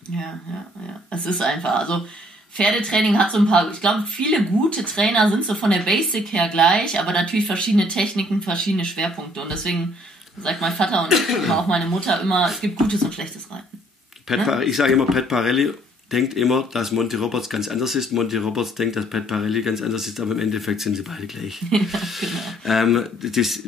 Ja, ja, ja. Es ist einfach, also Pferdetraining hat so ein paar, ich glaube, viele gute Trainer sind so von der Basic her gleich, aber natürlich verschiedene Techniken, verschiedene Schwerpunkte. Und deswegen sagt mein Vater und auch meine Mutter immer, es gibt gutes und schlechtes Reiten. Pat, ne? Ich sage immer, Pat Parelli denkt immer, dass Monty Roberts ganz anders ist. Monty Roberts denkt, dass Pat Parelli ganz anders ist, aber im Endeffekt sind sie beide gleich. ja, genau. ähm, das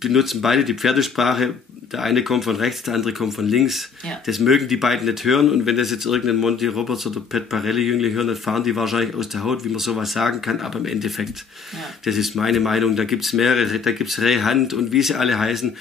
benutzen beide die Pferdesprache. Der eine kommt von rechts, der andere kommt von links. Ja. Das mögen die beiden nicht hören. Und wenn das jetzt irgendein Monty Roberts oder Pat Parelli-Jüngling hören, dann fahren die wahrscheinlich aus der Haut, wie man sowas sagen kann. Aber im Endeffekt, ja. das ist meine Meinung. Da gibt es mehrere, da gibt es Rehand und wie sie alle heißen.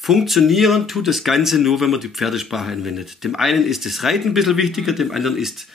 Funktionieren tut das Ganze nur, wenn man die Pferdesprache anwendet. Dem einen ist das Reiten ein bisschen wichtiger, dem anderen ist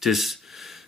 das,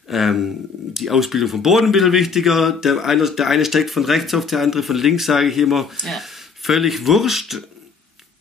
ähm, die Ausbildung vom Boden ein bisschen wichtiger. Der eine, der eine steigt von rechts auf, der andere von links, sage ich immer. Ja. Völlig wurscht.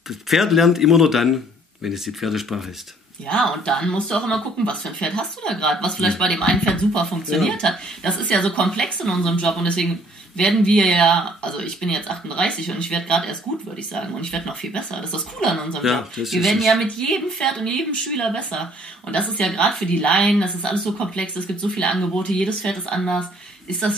Das Pferd lernt immer nur dann, wenn es die Pferdesprache ist. Ja, und dann musst du auch immer gucken, was für ein Pferd hast du da gerade, was vielleicht bei dem einen Pferd super funktioniert ja. hat. Das ist ja so komplex in unserem Job und deswegen werden wir ja, also ich bin jetzt 38 und ich werde gerade erst gut, würde ich sagen. Und ich werde noch viel besser. Das ist das Coole an unserem ja, Job. Wir werden ja mit jedem Pferd und jedem Schüler besser. Und das ist ja gerade für die Laien, das ist alles so komplex, es gibt so viele Angebote, jedes Pferd ist anders. Ist das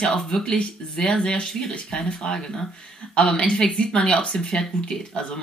ja auch wirklich sehr, sehr schwierig, keine Frage. Ne? Aber im Endeffekt sieht man ja, ob es dem Pferd gut geht. Also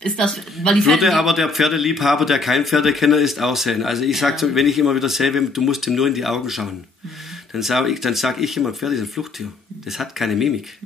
ist das, weil die Würde aber der Pferdeliebhaber, der kein Pferdekenner ist, auch sehen. Also ich sage, ja. wenn ich immer wieder sehe, du musst ihm nur in die Augen schauen. Mhm dann sage ich, sag ich immer, Pferd ist ein Fluchttier. Das hat keine Mimik.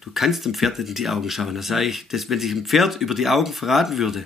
Du kannst dem Pferd nicht in die Augen schauen. Da sage ich, dass, wenn sich ein Pferd über die Augen verraten würde,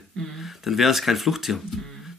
dann wäre es kein Fluchttier.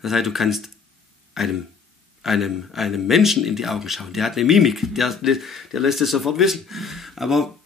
Das heißt, du kannst einem, einem, einem Menschen in die Augen schauen. Der hat eine Mimik. Der, der lässt es sofort wissen. Aber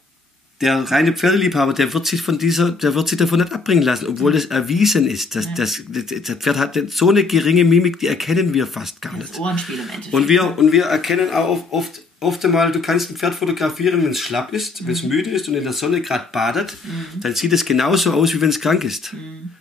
der reine Pferdeliebhaber, der wird sich von dieser, der wird sich davon nicht abbringen lassen, obwohl das erwiesen ist. Das, das, das, Pferd hat so eine geringe Mimik, die erkennen wir fast gar nicht. Das Ohrenspiel im Endeffekt. Und wir, und wir erkennen auch oft, oft einmal, du kannst ein Pferd fotografieren, wenn es schlapp ist, wenn es müde ist und in der Sonne gerade badet, dann sieht es genauso aus, wie wenn es krank ist.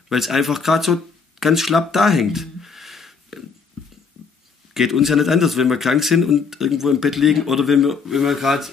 Weil es einfach gerade so ganz schlapp da hängt. Geht uns ja nicht anders, wenn wir krank sind und irgendwo im Bett liegen oder wenn wir, wenn wir gerade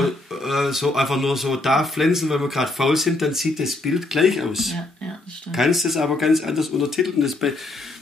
äh, so einfach nur so da pflanzen, weil wir gerade faul sind, dann sieht das Bild gleich aus. ja, ja, das stimmt. Kannst es aber ganz anders untertiteln. Das bei,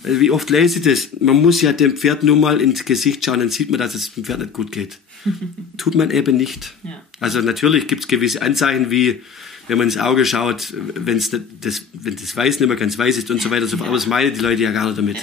wie oft lese ich das? Man muss ja dem Pferd nur mal ins Gesicht schauen, dann sieht man, dass es dem Pferd nicht gut geht. Tut man eben nicht. Ja. Also natürlich gibt es gewisse Anzeichen, wie wenn man ins Auge schaut, wenn's das, das, wenn das Weiß nicht mehr ganz weiß ist und so weiter. und So fort. Aber das meinen die Leute ja gar nicht damit. Ja,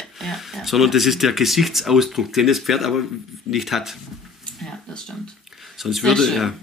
ja, Sondern das ist der Gesichtsausdruck, den das Pferd aber nicht hat. ja, das stimmt. Sonst würde, ja.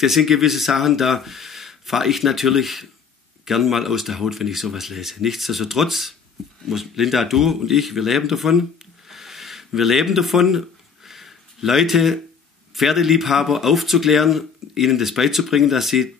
Das sind gewisse Sachen, da fahre ich natürlich gern mal aus der Haut, wenn ich sowas lese. Nichtsdestotrotz muss Linda, du und ich, wir leben davon. Wir leben davon, Leute, Pferdeliebhaber aufzuklären, ihnen das beizubringen, dass sie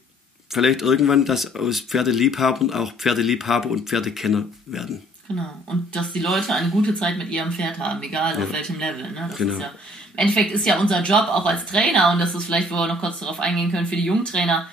vielleicht irgendwann das aus Pferdeliebhabern auch Pferdeliebhaber und Pferdekenner werden. Genau. Und dass die Leute eine gute Zeit mit ihrem Pferd haben, egal auf welchem Level. Ne? Das Genau. ist ja, Im Endeffekt ist ja unser Job auch als Trainer, und das ist vielleicht, wo wir noch kurz darauf eingehen können, für die Jungtrainer,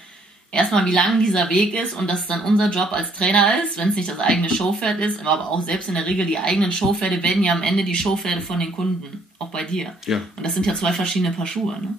erstmal, wie lang dieser Weg ist und dass es dann unser Job als Trainer ist, wenn es nicht das eigene Showpferd ist, aber auch selbst in der Regel die eigenen Showpferde werden ja am Ende die Showpferde von den Kunden, auch bei dir. Ja. Und das sind ja zwei verschiedene Paar Schuhe. Ne?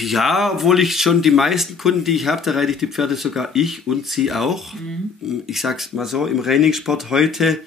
Ja, obwohl ich schon die meisten Kunden, die ich habe, da reite ich die Pferde sogar ich und sie auch. Ich sag's mal so, im Trainingssport heute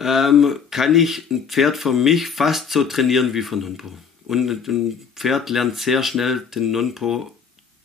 ähm, kann ich ein Pferd für mich fast so trainieren wie für Non-Pro. Und ein Pferd lernt sehr schnell den Non-Pro,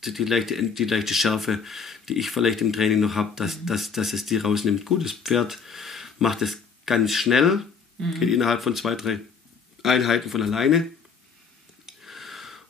die, die, leichte, die leichte Schärfe, die ich vielleicht im Training noch habe, dass, dass, dass es die rausnimmt. Gutes Pferd macht es ganz schnell, geht innerhalb von zwei, drei Einheiten von alleine.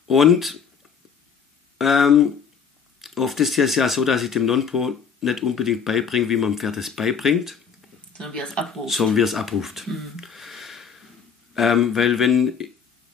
Und ähm, oft ist es ja so, dass ich dem Non-Pro nicht unbedingt beibringe, wie man dem Pferd es beibringt, Sondern wie er es abruft. sondern wie er es abruft. Ähm, weil wenn,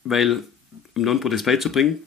weil im Non-Pro das beizubringen,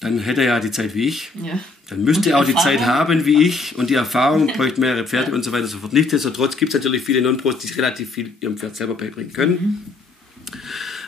dann hätte er ja die Zeit wie ich. Ja. Dann müsste er auch die Erfahrung? Zeit haben wie ich und die Erfahrung, bräuchte mehrere Pferde und so weiter und so fort. Nichtsdestotrotz gibt es natürlich viele Non-Pros, die relativ viel ihrem Pferd selber beibringen können.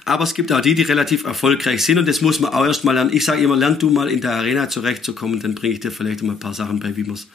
Aber es gibt auch die, die relativ erfolgreich sind und das muss man auch erst mal lernen. Ich sage immer, lern du mal in der Arena zurechtzukommen, dann bringe ich dir vielleicht mal ein paar Sachen bei, wie man es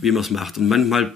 wie man's macht. Und manchmal,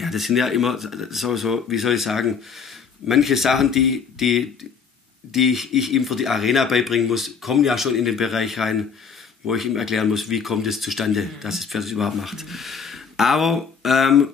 ja, das sind ja immer so, so wie soll ich sagen, manche Sachen, die, die, die ich, ich ihm für die Arena beibringen muss, kommen ja schon in den Bereich rein, wo ich ihm erklären muss, wie kommt es zustande, dass das Pferd es überhaupt macht. Aber, ähm,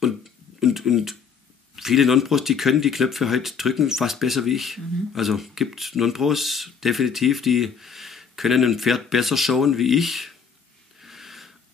und, und, und viele Non-Pros, die können die Knöpfe halt drücken, fast besser wie ich. Also gibt Non-Pros definitiv, die können ein Pferd besser schauen wie ich.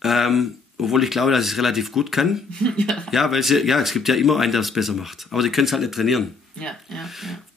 Ähm, obwohl ich glaube, dass ich es relativ gut kann. ja. Ja, weil sie, ja, es gibt ja immer einen, der es besser macht. Aber die können es halt nicht trainieren. Ja, ja, ja.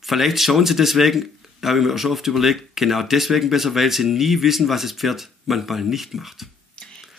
Vielleicht schauen sie deswegen, habe ich mir auch schon oft überlegt, genau deswegen besser, weil sie nie wissen, was das Pferd manchmal nicht macht.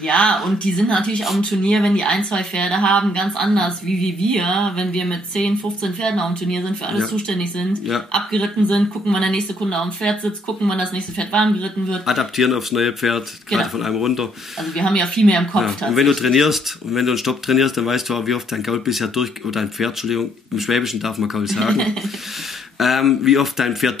Ja, und die sind natürlich auf dem Turnier, wenn die ein, zwei Pferde haben, ganz anders wie, wie wir, wenn wir mit 10, 15 Pferden auf dem Turnier sind, für alles Ja. zuständig sind, Ja. abgeritten sind, gucken, wann der nächste Kunde auf dem Pferd sitzt, gucken, wann das nächste Pferd warm geritten wird. Adaptieren aufs neue Pferd, gerade Genau. von einem runter. Also wir haben ja viel mehr im Kopf Ja. Und wenn du trainierst und wenn du einen Stopp trainierst, dann weißt du auch, wie oft dein Gaul bisher durch, oder dein Pferd, Entschuldigung, im Schwäbischen darf man Gaul sagen, ähm, wie oft dein Pferd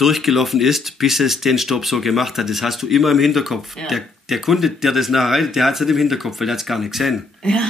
durchgelaufen ist, bis es den Stopp so gemacht hat. Das hast du immer im Hinterkopf. Der, der Kunde, der das nachher reitet, der hat es nicht im Hinterkopf, weil der hat es gar nicht gesehen. Ja,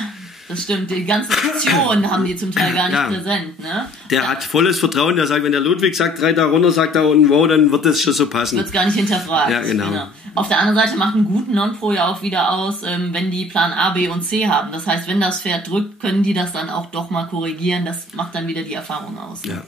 das stimmt. Die ganzen Aktionen haben die zum Teil gar nicht Ja. präsent, ne? Der hat volles Vertrauen, der sagt, wenn der Ludwig sagt, drei da runter, sagt da unten wo, dann wird das schon so passen. Wird es gar nicht hinterfragt. Ja, genau. Auf der anderen Seite macht einen guten Non-Pro ja auch wieder aus, ähm, wenn die Plan A, B und C haben. Das heißt, wenn das Pferd drückt, können die das dann auch doch mal korrigieren. Das macht dann wieder die Erfahrung aus. Ja.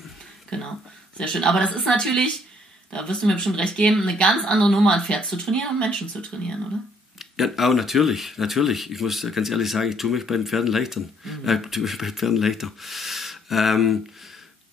Genau. Sehr schön. Aber das ist natürlich, da wirst du mir bestimmt recht geben, eine ganz andere Nummer, ein Pferd zu trainieren und Menschen zu trainieren, oder? Ja, auch natürlich, natürlich. Ich muss ganz ehrlich sagen, ich tue mich bei den Pferden leichter. Äh, tue mich bei den Pferden leichter. Ähm,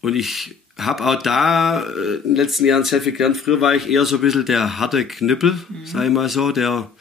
und ich habe auch da äh, in den letzten Jahren sehr viel gelernt. Früher war ich eher so ein bisschen der harte Knüppel, sag ich mal so. Der,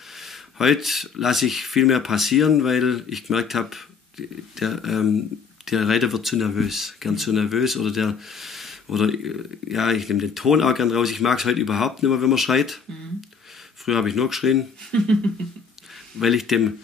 heute lasse ich viel mehr passieren, weil ich gemerkt habe, der, ähm, der Reiter wird zu nervös, gern zu nervös oder der oder äh, ja, ich nehme den Ton auch gern raus. Ich mag es heute überhaupt nicht mehr, wenn man schreit. Früher habe ich nur geschrien, weil ich dem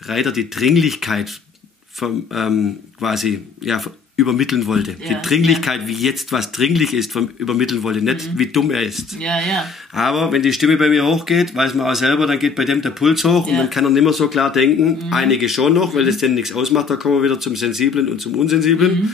Reiter die Dringlichkeit vom, ähm, quasi ja, übermitteln wollte. Ja, die Dringlichkeit, ja. wie jetzt was dringlich ist, vom, übermitteln wollte, nicht mhm. wie dumm er ist. Ja, ja. Aber wenn die Stimme bei mir hochgeht, weiß man auch selber, dann geht bei dem der Puls hoch und dann kann er nicht mehr so klar denken. Mhm. Einige schon noch, weil das denen nichts ausmacht. Da kommen wir wieder zum Sensiblen und zum Unsensiblen. Mhm.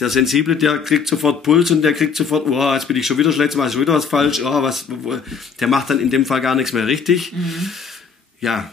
Der Sensible, der kriegt sofort Puls und der kriegt sofort, oh, jetzt bin ich schon wieder schlecht, was schon wieder was falsch, oh, was, der macht dann in dem Fall gar nichts mehr richtig. Mhm. Ja,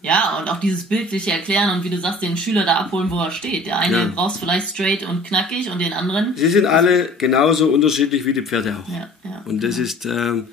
ja, und auch dieses bildliche Erklären und wie du sagst, den Schüler da abholen, wo er steht. Der eine ja. brauchst vielleicht straight und knackig und den anderen. Sie sind alle genauso unterschiedlich wie die Pferde auch. Ja, ja, und das ist, ähm,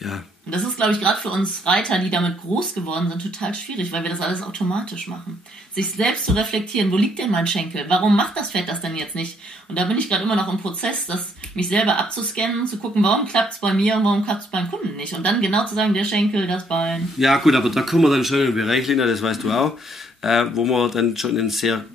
ja, und das ist, glaube ich, gerade für uns Reiter, die damit groß geworden sind, total schwierig, weil wir das alles automatisch machen. Sich selbst zu reflektieren, wo liegt denn mein Schenkel? Warum macht das Pferd das denn jetzt nicht? Und da bin ich gerade immer noch im Prozess, das mich selber abzuscannen, zu gucken, warum klappt es bei mir und warum klappt es beim Kunden nicht? Und dann genau zu sagen, der Schenkel, das Bein. Ja, gut, aber da kommen wir dann schon in den Bereich, Lina, das weißt du auch, äh, wo wir dann schon in sehr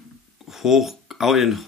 hoch, auch in den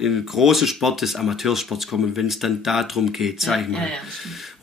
in den großen Sport des Amateursports kommen, wenn es dann darum geht, sag ich mal. Ja, ja,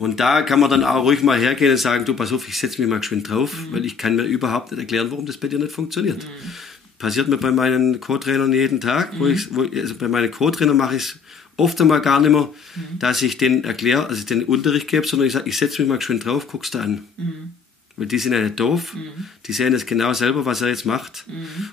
und da kann man dann auch ruhig mal hergehen und sagen, du, pass auf, ich setze mich mal geschwind drauf, mhm. weil ich kann mir überhaupt nicht erklären, warum das bei dir nicht funktioniert. Mhm. Passiert mir bei meinen Co-Trainern jeden Tag, mhm. wo ich, wo, also bei meinen Co-Trainern mache ich es oft einmal gar nicht mehr, mhm. dass ich den erkläre, also den Unterricht gebe, sondern ich sage, ich setze mich mal geschwind drauf, guckst du an. Mhm. Weil die sind ja nicht doof, mhm. die sehen das genau selber, was er jetzt macht.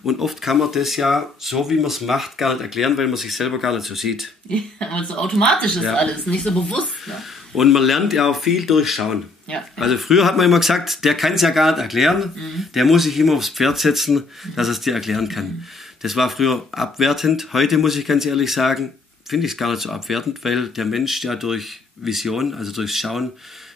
Und oft kann man das ja, so wie man es macht, gar nicht erklären, weil man sich selber gar nicht so sieht. Ja, weil so automatisch ist ja. alles, nicht so bewusst. Ne? Und man lernt ja auch viel durchschauen. Ja. Also früher hat man immer gesagt, der kann es ja gar nicht erklären, mhm. der muss sich immer aufs Pferd setzen, dass er es dir erklären kann. Mhm. Das war früher abwertend. Heute muss ich ganz ehrlich sagen, finde ich es gar nicht so abwertend, weil der Mensch ja durch Vision, also durchs Schauen,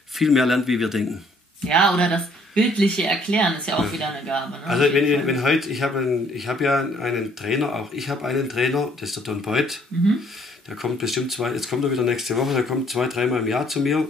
viel mehr lernt, wie wir denken. Ja, oder das bildliche Erklären ist ja auch ja. wieder eine Gabe. Ne? Also wenn, wenn heute, ich habe hab ja einen Trainer, auch ich habe einen Trainer, das ist der Don Beuth. Mhm. Der kommt bestimmt zwei, jetzt kommt er wieder nächste Woche, der kommt zwei, dreimal im Jahr zu mir,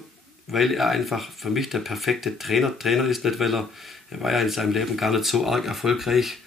weil er einfach für mich der perfekte Trainer, Trainer ist, nicht weil er, er war ja in seinem Leben gar nicht so arg erfolgreich,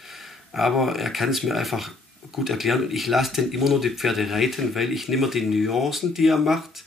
aber er kann es mir einfach gut erklären und ich lasse den immer nur die Pferde reiten, weil ich nicht mehr die Nuancen, die er macht,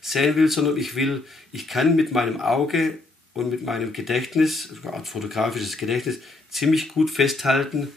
sehen will, sondern ich will, ich kann mit meinem Auge und mit meinem Gedächtnis, sogar fotografisches Gedächtnis, ziemlich gut festhalten,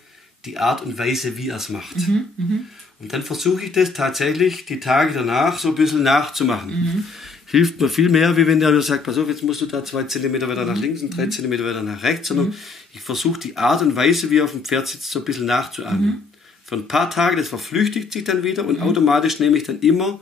die Art und Weise, wie er es macht. Mhm, mh. Und dann versuche ich das tatsächlich die Tage danach so ein bisschen nachzumachen. Mhm. Hilft mir viel mehr, wie wenn der mir sagt, pass auf, jetzt musst du da zwei Zentimeter weiter nach links und drei mhm. Zentimeter weiter nach rechts, sondern mhm. ich versuche die Art und Weise, wie er auf dem Pferd sitzt, so ein bisschen nachzuahmen. Mhm. Für ein paar Tage, das verflüchtigt sich dann wieder und automatisch nehme ich dann immer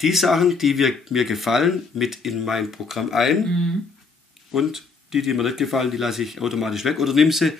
die Sachen, die wir, mir gefallen, mit in mein Programm ein und die, die mir nicht gefallen, die lasse ich automatisch weg oder nehme sie.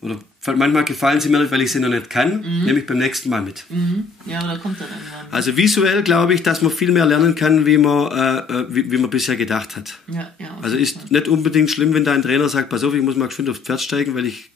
Oder manchmal gefallen sie mir nicht, weil ich sie noch nicht kann, mhm. nehme ich beim nächsten Mal mit. Mhm. Ja, oder kommt dann irgendwann. Also visuell glaube ich, dass man viel mehr lernen kann, wie man, äh, äh, wie, wie, man bisher gedacht hat. Ja, ja, also ist nicht unbedingt schlimm, wenn dein Trainer sagt, pass auf, ich muss mal geschwind aufs Pferd steigen, weil ich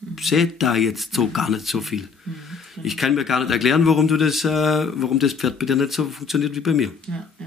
mhm. sehe da jetzt so gar nicht so viel. Mhm. Ich kann mir gar nicht erklären, warum, du das, äh, warum das Pferd bei dir nicht so funktioniert wie bei mir. Ja, ja.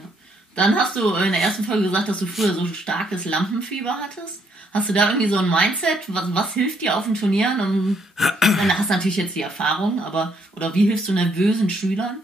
Dann hast du in der ersten Folge gesagt, dass du früher so starkes Lampenfieber hattest. Hast du da irgendwie so ein Mindset? Was, was hilft dir auf den Turnieren? Und, dann hast du natürlich jetzt die Erfahrung, aber oder wie hilfst du nervösen Schülern?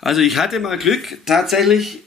Also ich hatte mal Glück, tatsächlich,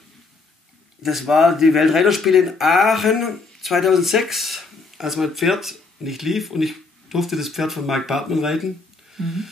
das war die Weltreiterspiele in Aachen 2006, als mein Pferd nicht lief und ich durfte das Pferd von Mike Bartmann reiten. Mhm.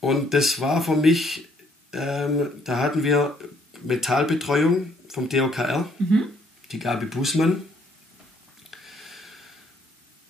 Und das war für mich, ähm, da hatten wir Metallbetreuung vom DOKR, mhm. die Gabi Bußmann.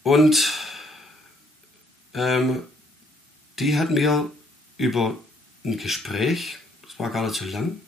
Und ähm, die hat mir über ein Gespräch, das war gar nicht so lang,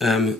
ähm,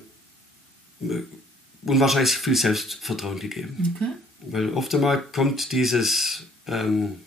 unwahrscheinlich viel Selbstvertrauen gegeben. Okay. Weil oft einmal kommt dieses, ähm,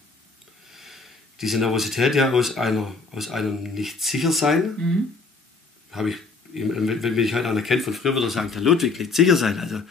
diese Nervosität ja aus, einer, aus einem Nicht-Sicher-Sein. Mhm habe ich, wenn mich halt einer kennt von früher, würde er sagen, der Ludwig nicht sicher sein. Also,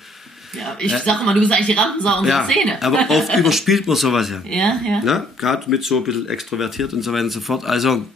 ja, ich äh, sage immer, du bist eigentlich die Rampensau unserer ja, Szene. aber oft überspielt man sowas ja. Ja, ja. ja Gerade mit so ein bisschen extrovertiert und so weiter und so fort. Also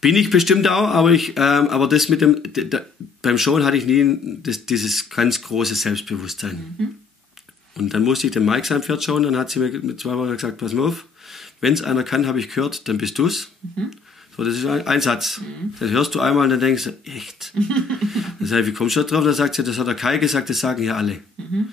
bin ich bestimmt auch, aber ich, ähm, aber das mit dem, da, beim Showen hatte ich nie das, dieses ganz große Selbstbewusstsein. Mhm. Und dann musste ich den Mike sein Pferd schauen, dann hat sie mir mit zwei Wochen gesagt, pass mal auf, wenn es einer kann, habe ich gehört, dann bist du's. Mhm. So, das ist ein, ein Satz. Mhm. Das hörst du einmal und dann denkst du, echt? Dann sage ich, wie kommst du da drauf? Dann sagt sie, das hat der Kai gesagt, das sagen ja alle. Mhm.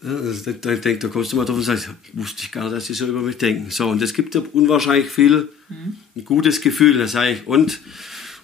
Ja, dann denkt, da kommst du mal drauf und sagst, wusste ich gar nicht, dass sie so über mich denken. So, und es gibt ja unwahrscheinlich viel, mhm. ein gutes Gefühl. Da sage ich, und,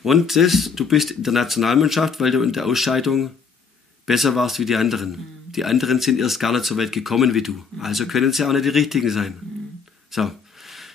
und das, du bist in der Nationalmannschaft, weil du in der Ausscheidung besser warst wie die anderen. Mhm. Die anderen sind erst gar nicht so weit gekommen wie du. Mhm. Also können sie auch nicht die richtigen sein. Mhm. So,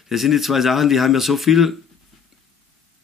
das sind die zwei Sachen, die haben mir so viel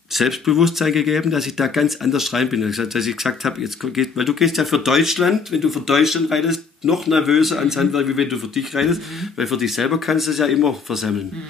Selbstbewusstsein gegeben, dass ich da ganz anders rein bin. Dass ich gesagt habe, jetzt geht, weil du gehst ja für Deutschland, wenn du für Deutschland reitest, noch nervöser ans Handwerk, wie wenn du für dich reitest, mhm. weil für dich selber kannst du es ja immer versammeln. Mhm.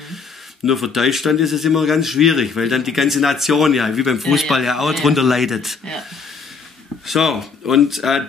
Nur für Deutschland ist es immer ganz schwierig, weil dann die ganze Nation ja, wie beim Fußball ja, ja, ja auch ja, drunter leidet. So, und, äh,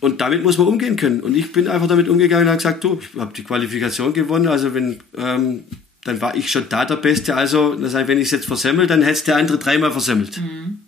und damit muss man umgehen können. Und ich bin einfach damit umgegangen und habe gesagt, du, ich habe die Qualifikation gewonnen, also wenn ähm, dann war ich schon da der Beste. Also, das heißt, wenn ich es jetzt versemmel, dann hätte es der andere dreimal versemmelt. Mhm.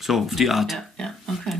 So, auf die Art. Ja, ja, okay.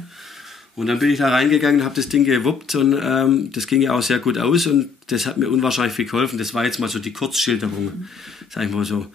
Und dann bin ich da reingegangen, habe das Ding gewuppt und ähm, das ging ja auch sehr gut aus und das hat mir unwahrscheinlich viel geholfen. Das war jetzt mal so die Kurzschilderung, mhm. sag ich mal so.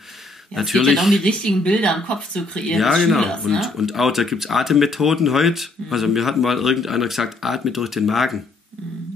Ja, Natürlich. Es geht ja darum, die richtigen Bilder im Kopf zu kreieren. Ja, genau. Schülers, und, ne? und auch, da gibt es Atemmethoden heute. Mhm. Also mir hat mal irgendeiner gesagt, atme durch den Magen. Mhm.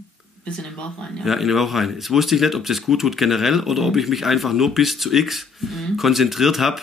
Bis in den Bauch rein, ja. Ja, in den Bauch rein. Jetzt wusste ich nicht, ob das gut tut generell oder ob ich mich einfach nur bis zu X mhm. konzentriert habe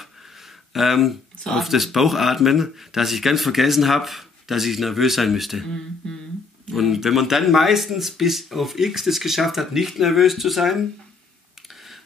ähm, auf das Bauchatmen, dass ich ganz vergessen habe, dass ich nervös sein müsste. Mhm. Und wenn man dann meistens bis auf X das geschafft hat, nicht nervös zu sein,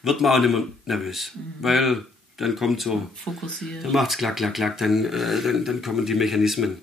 wird man auch nicht mehr nervös. Mhm. Weil dann kommt so. Fokussiert. Dann macht es klack, klack, klack, dann, äh, dann, dann kommen die Mechanismen.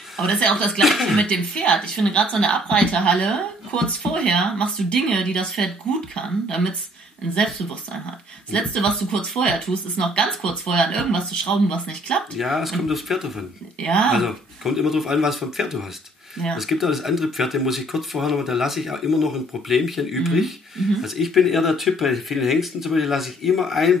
Aber das ist ja auch das Gleiche mit dem Pferd. Ich finde gerade so eine Abreiterhalle, kurz vorher machst du Dinge, die das Pferd gut kann, damit es ein Selbstbewusstsein hat. Das Letzte, was du kurz vorher tust, ist noch ganz kurz vorher an irgendwas zu schrauben, was nicht klappt. Ja, es kommt aufs Pferd davon. Ja. Also kommt immer darauf an, was für ein Pferd du hast. Ja. Es gibt auch das andere Pferd, den muss ich kurz vorher noch, da lasse ich auch immer noch ein Problemchen übrig. Mhm. mhm. Also ich bin eher der Typ, bei vielen Hengsten zum Beispiel lasse ich immer ein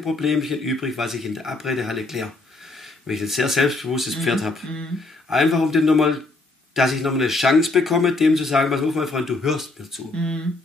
Problemchen übrig, was ich in der Abreitehalle kläre. Wenn ich ein sehr selbstbewusstes Pferd mhm. habe. Mhm. Einfach um den nochmal, dass ich nochmal eine Chance bekomme, dem zu sagen, was auf, mein Freund, du hörst mir zu. Mhm.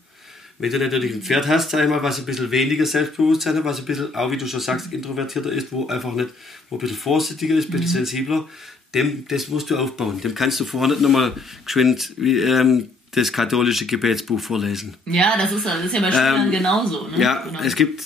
Wenn du natürlich ein Pferd hast, sag ich mal, was ein bisschen weniger Selbstbewusstsein hat, was ein bisschen, auch wie du schon sagst, introvertierter ist, wo einfach nicht, wo ein bisschen vorsichtiger ist, ein bisschen mhm. sensibler, dem, das musst du aufbauen. Dem kannst du vorher nicht nochmal geschwind wie, ähm, das katholische Gebetsbuch vorlesen. Ja, das ist, das ist ja bei Schülern ähm, genauso. Ne? Ja, genau. es gibt,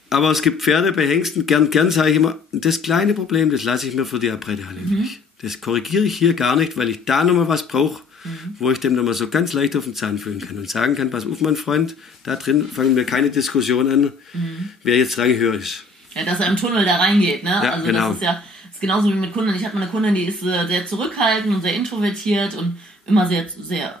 aber es gibt Pferde bei Hengsten, gern, gern sage ich immer, das kleine Problem, das lasse ich mir für die Abreitehalle mhm. Das korrigiere ich hier gar nicht, weil ich da nochmal was brauche, mhm. wo ich dem nochmal so ganz leicht auf den Zahn fühlen kann und sagen kann, pass auf, mein Freund, da drin fangen wir keine Diskussion an, mhm. wer jetzt ranghöher ist. Ja, dass er im Tunnel da reingeht, ne? Ja, also genau. das ist ja ist genauso wie mit Kunden. Ich hatte mal eine Kundin, die ist äh, sehr zurückhaltend und sehr introvertiert und immer sehr, sehr,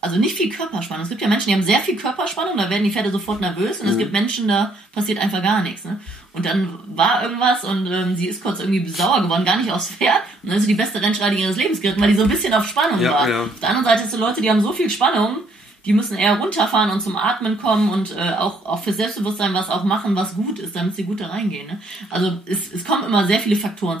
also nicht viel Körperspannung. Es gibt ja Menschen, die haben sehr viel Körperspannung, da werden die Pferde sofort nervös und mhm. es gibt Menschen, da passiert einfach gar nichts. Ne? Und dann war irgendwas und ähm, sie ist kurz irgendwie sauer geworden, gar nicht aufs Pferd. Und dann ist sie die beste Rennschreitung ihres Lebens geritten, weil die so ein bisschen auf Spannung ja, war. Ja. Auf der anderen Seite hast du Leute, die haben so viel Spannung, die müssen eher runterfahren und zum Atmen kommen und äh, auch, auch für Selbstbewusstsein was auch machen, was gut ist, damit sie gut da reingehen. Ne? Also es, es kommen immer sehr viele Faktoren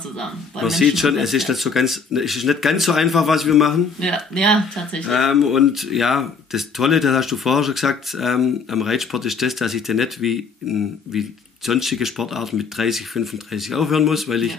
zusammen. Man Menschen sieht schon, es ist nicht so ganz, es ist nicht ganz so einfach, was wir machen. Ja, ja tatsächlich. Ähm, und ja, das Tolle, das hast du vorher schon gesagt, ähm, am Reitsport ist das, dass ich den nicht wie, wie sonstige Sportarten mit 30, 35 aufhören muss, weil ich ja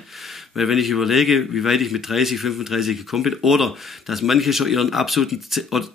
weil wenn ich überlege, wie weit ich mit 30, 35 gekommen bin, oder dass manche schon ihren absoluten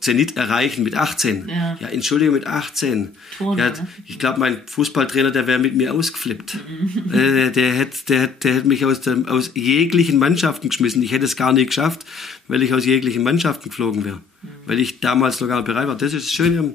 Zenit erreichen mit 18. Ja, ja entschuldige, mit 18. Turner, ja, ne? Ich glaube, mein Fußballtrainer, der wäre mit mir ausgeflippt. Mhm. Äh, der hätte der hätt, der hätt mich aus, der, aus jeglichen Mannschaften geschmissen. Ich hätte es gar nie geschafft, weil ich aus jeglichen Mannschaften geflogen wäre. Mhm. Weil ich damals noch gar nicht bereit war. Das ist das Schöne im,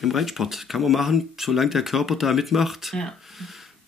im Reitsport. Kann man machen, solange der Körper da mitmacht. Ja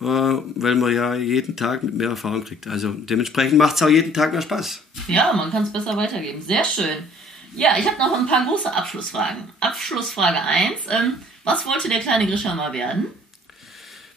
weil man ja jeden Tag mit mehr Erfahrung kriegt. Also dementsprechend macht es auch jeden Tag mehr Spaß. Ja, man kann es besser weitergeben. Sehr schön. Ja, ich habe noch ein paar große Abschlussfragen. Abschlussfrage 1. Ähm, was wollte der kleine Grischer mal werden?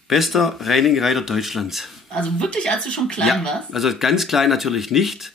Bester Reiningreiter Deutschlands. Also wirklich, als du schon klein ja, warst? Also ganz klein natürlich nicht.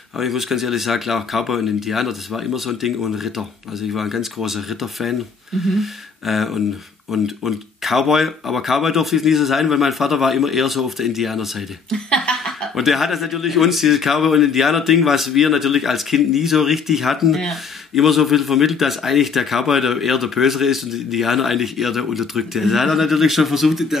Aber ich muss ganz ehrlich sagen, klar, Cowboy und Indianer, das war immer so ein Ding und Ritter. Also ich war ein ganz großer Ritter-Fan. Mhm. Äh, und und, und Cowboy, aber Cowboy durfte es nie so sein, weil mein Vater war immer eher so auf der Indianerseite. und der hat das natürlich uns, dieses Cowboy- und Indianer-Ding, was wir natürlich als Kind nie so richtig hatten, ja. immer so viel vermittelt, dass eigentlich der Cowboy der, eher der Bösere ist und der Indianer eigentlich eher der Unterdrückte. Das hat er natürlich schon versucht, in der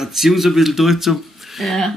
Erziehung so ein bisschen durchzubringen. Ja.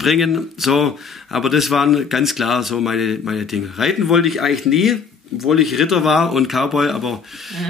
So, aber das waren ganz klar so meine, meine Dinge. Reiten wollte ich eigentlich nie. obwohl ich Ritter war und Cowboy, aber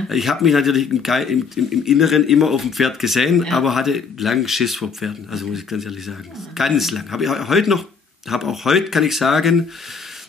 ja. ich habe mich natürlich im, im, im, Inneren immer auf dem Pferd gesehen, ja. aber hatte lang Schiss vor Pferden, also muss ich ganz ehrlich sagen. Ganz lang. Habe ich heute noch, habe auch heute, kann ich sagen,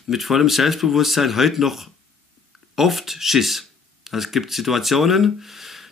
mit vollem Selbstbewusstsein heute noch oft Schiss. Also es gibt Situationen,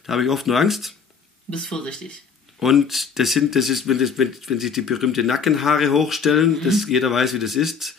da habe ich oft nur Angst. Bist vorsichtig. Und das sind, das ist, wenn, das, wenn, wenn sich die berühmte Nackenhaare hochstellen, mhm. das jeder weiß, wie das ist,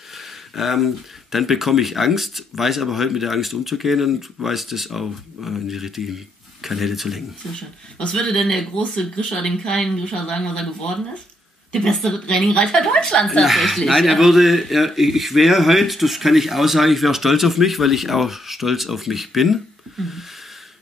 ähm, dann bekomme ich Angst, weiß aber heute mit der Angst umzugehen und weiß das auch äh, in die richtigen Kanäle zu lenken. Sehr schön. Was würde denn der große Grischer, dem kleinen Grischer sagen, was er geworden ist? Der beste Trainingreiter Deutschlands tatsächlich. Nein, er würde, er, ich wäre heute, das kann ich auch sagen, ich wäre stolz auf mich, weil ich auch stolz auf mich bin. Mhm.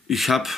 Ich habe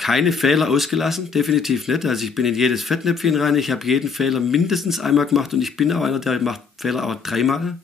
keine Fehler ausgelassen, definitiv nicht. Also ich bin in jedes Fettnäpfchen rein, ich habe jeden Fehler mindestens einmal gemacht und ich bin auch einer, der macht Fehler auch dreimal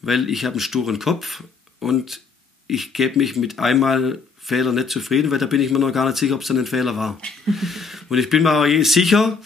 weil ich habe einen sturen Kopf und ich gebe mich mit einmal Fehler nicht zufrieden, weil da bin ich mir noch gar nicht sicher, ob es dann ein Fehler war. und ich bin mir auch sicher,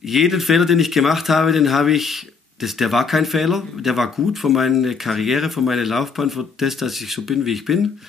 jeden Fehler, den ich gemacht habe, den habe ich, das, der war kein Fehler, der war gut für meine Karriere, für meine Laufbahn, für das, dass ich so bin, wie ich bin.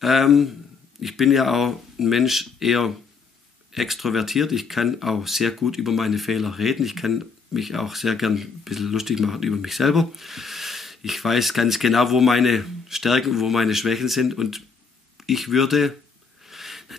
Ähm, ich bin ja auch ein Mensch eher extrovertiert. Ich kann auch sehr gut über meine Fehler reden. Ich kann mich auch sehr gern ein bisschen lustig machen über mich selber ich weiß ganz genau, wo meine Stärken, wo meine Schwächen sind und ich würde,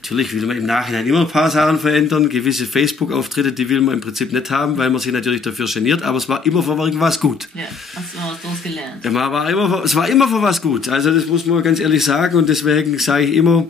natürlich will man im Nachhinein immer ein paar Sachen verändern, gewisse Facebook-Auftritte, die will man im Prinzip nicht haben, weil man sich natürlich dafür geniert, aber es war immer für irgendwas gut. Ja, hast du was gelernt. Ja, war immer, es war immer für was gut, also das muss man ganz ehrlich sagen und deswegen sage ich immer,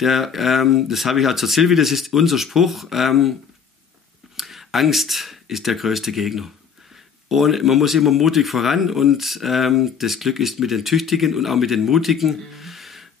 der, ähm, das habe ich auch zur Silvi, das ist unser Spruch, ähm, Angst ist der größte Gegner. Und man muss immer mutig voran und ähm, das Glück ist mit den Tüchtigen und auch mit den Mutigen. Mhm.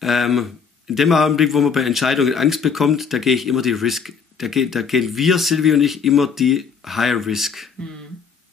Ähm, in dem Augenblick, wo man bei Entscheidungen Angst bekommt, da gehe ich immer die Risk, da, geht, da gehen wir, Silvia und ich, immer die High Risk. Mhm.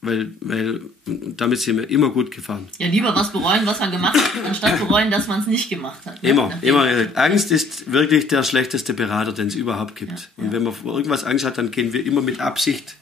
Weil, weil damit sind wir immer gut gefahren. Ja, lieber was bereuen, was man gemacht hat, anstatt bereuen, dass man es nicht gemacht hat. Ne? Immer, immer. Angst ist wirklich der schlechteste Berater, den es überhaupt gibt. Ja, und ja. wenn man vor irgendwas Angst hat, dann gehen wir immer mit Absicht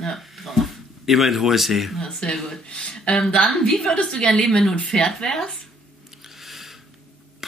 ja, drauf. Immer in hohe See. Ja, sehr gut. Ähm, dann, wie würdest du gern leben, wenn du ein Pferd wärst?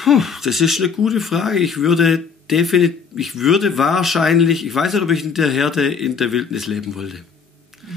Puh, das ist eine gute Frage. Ich würde definitiv, ich würde wahrscheinlich, ich weiß nicht, ob ich in der Herde in der Wildnis leben wollte.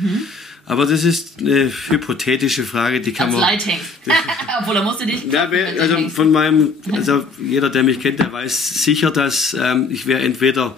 Mhm. Aber das ist eine hypothetische Frage, die kann Als man. Leithengst. Obwohl, er musste dich. Ja, also von meinem, also jeder, der mich kennt, der weiß sicher, dass ähm, ich wäre entweder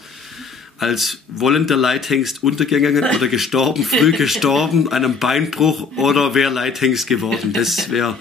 als wollender Leithengst untergegangen oder gestorben, früh gestorben, einem Beinbruch oder wäre Leithengst geworden. Das wäre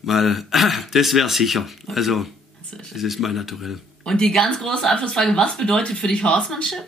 mal, das wäre sicher. Also, das ist mein Naturell. Und die ganz große Abschlussfrage, was bedeutet für dich Horsemanship?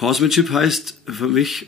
Horsemanship heißt für mich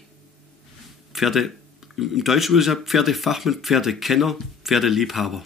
Pferde, im Deutschen würde ich sagen Pferdefachmann, Pferdekenner, Pferdeliebhaber.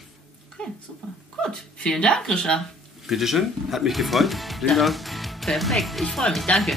Okay, super. Gut. Vielen Dank, Grisha. Bitteschön, hat mich gefreut. Vielen Dank. Perfekt, ich freue mich, danke.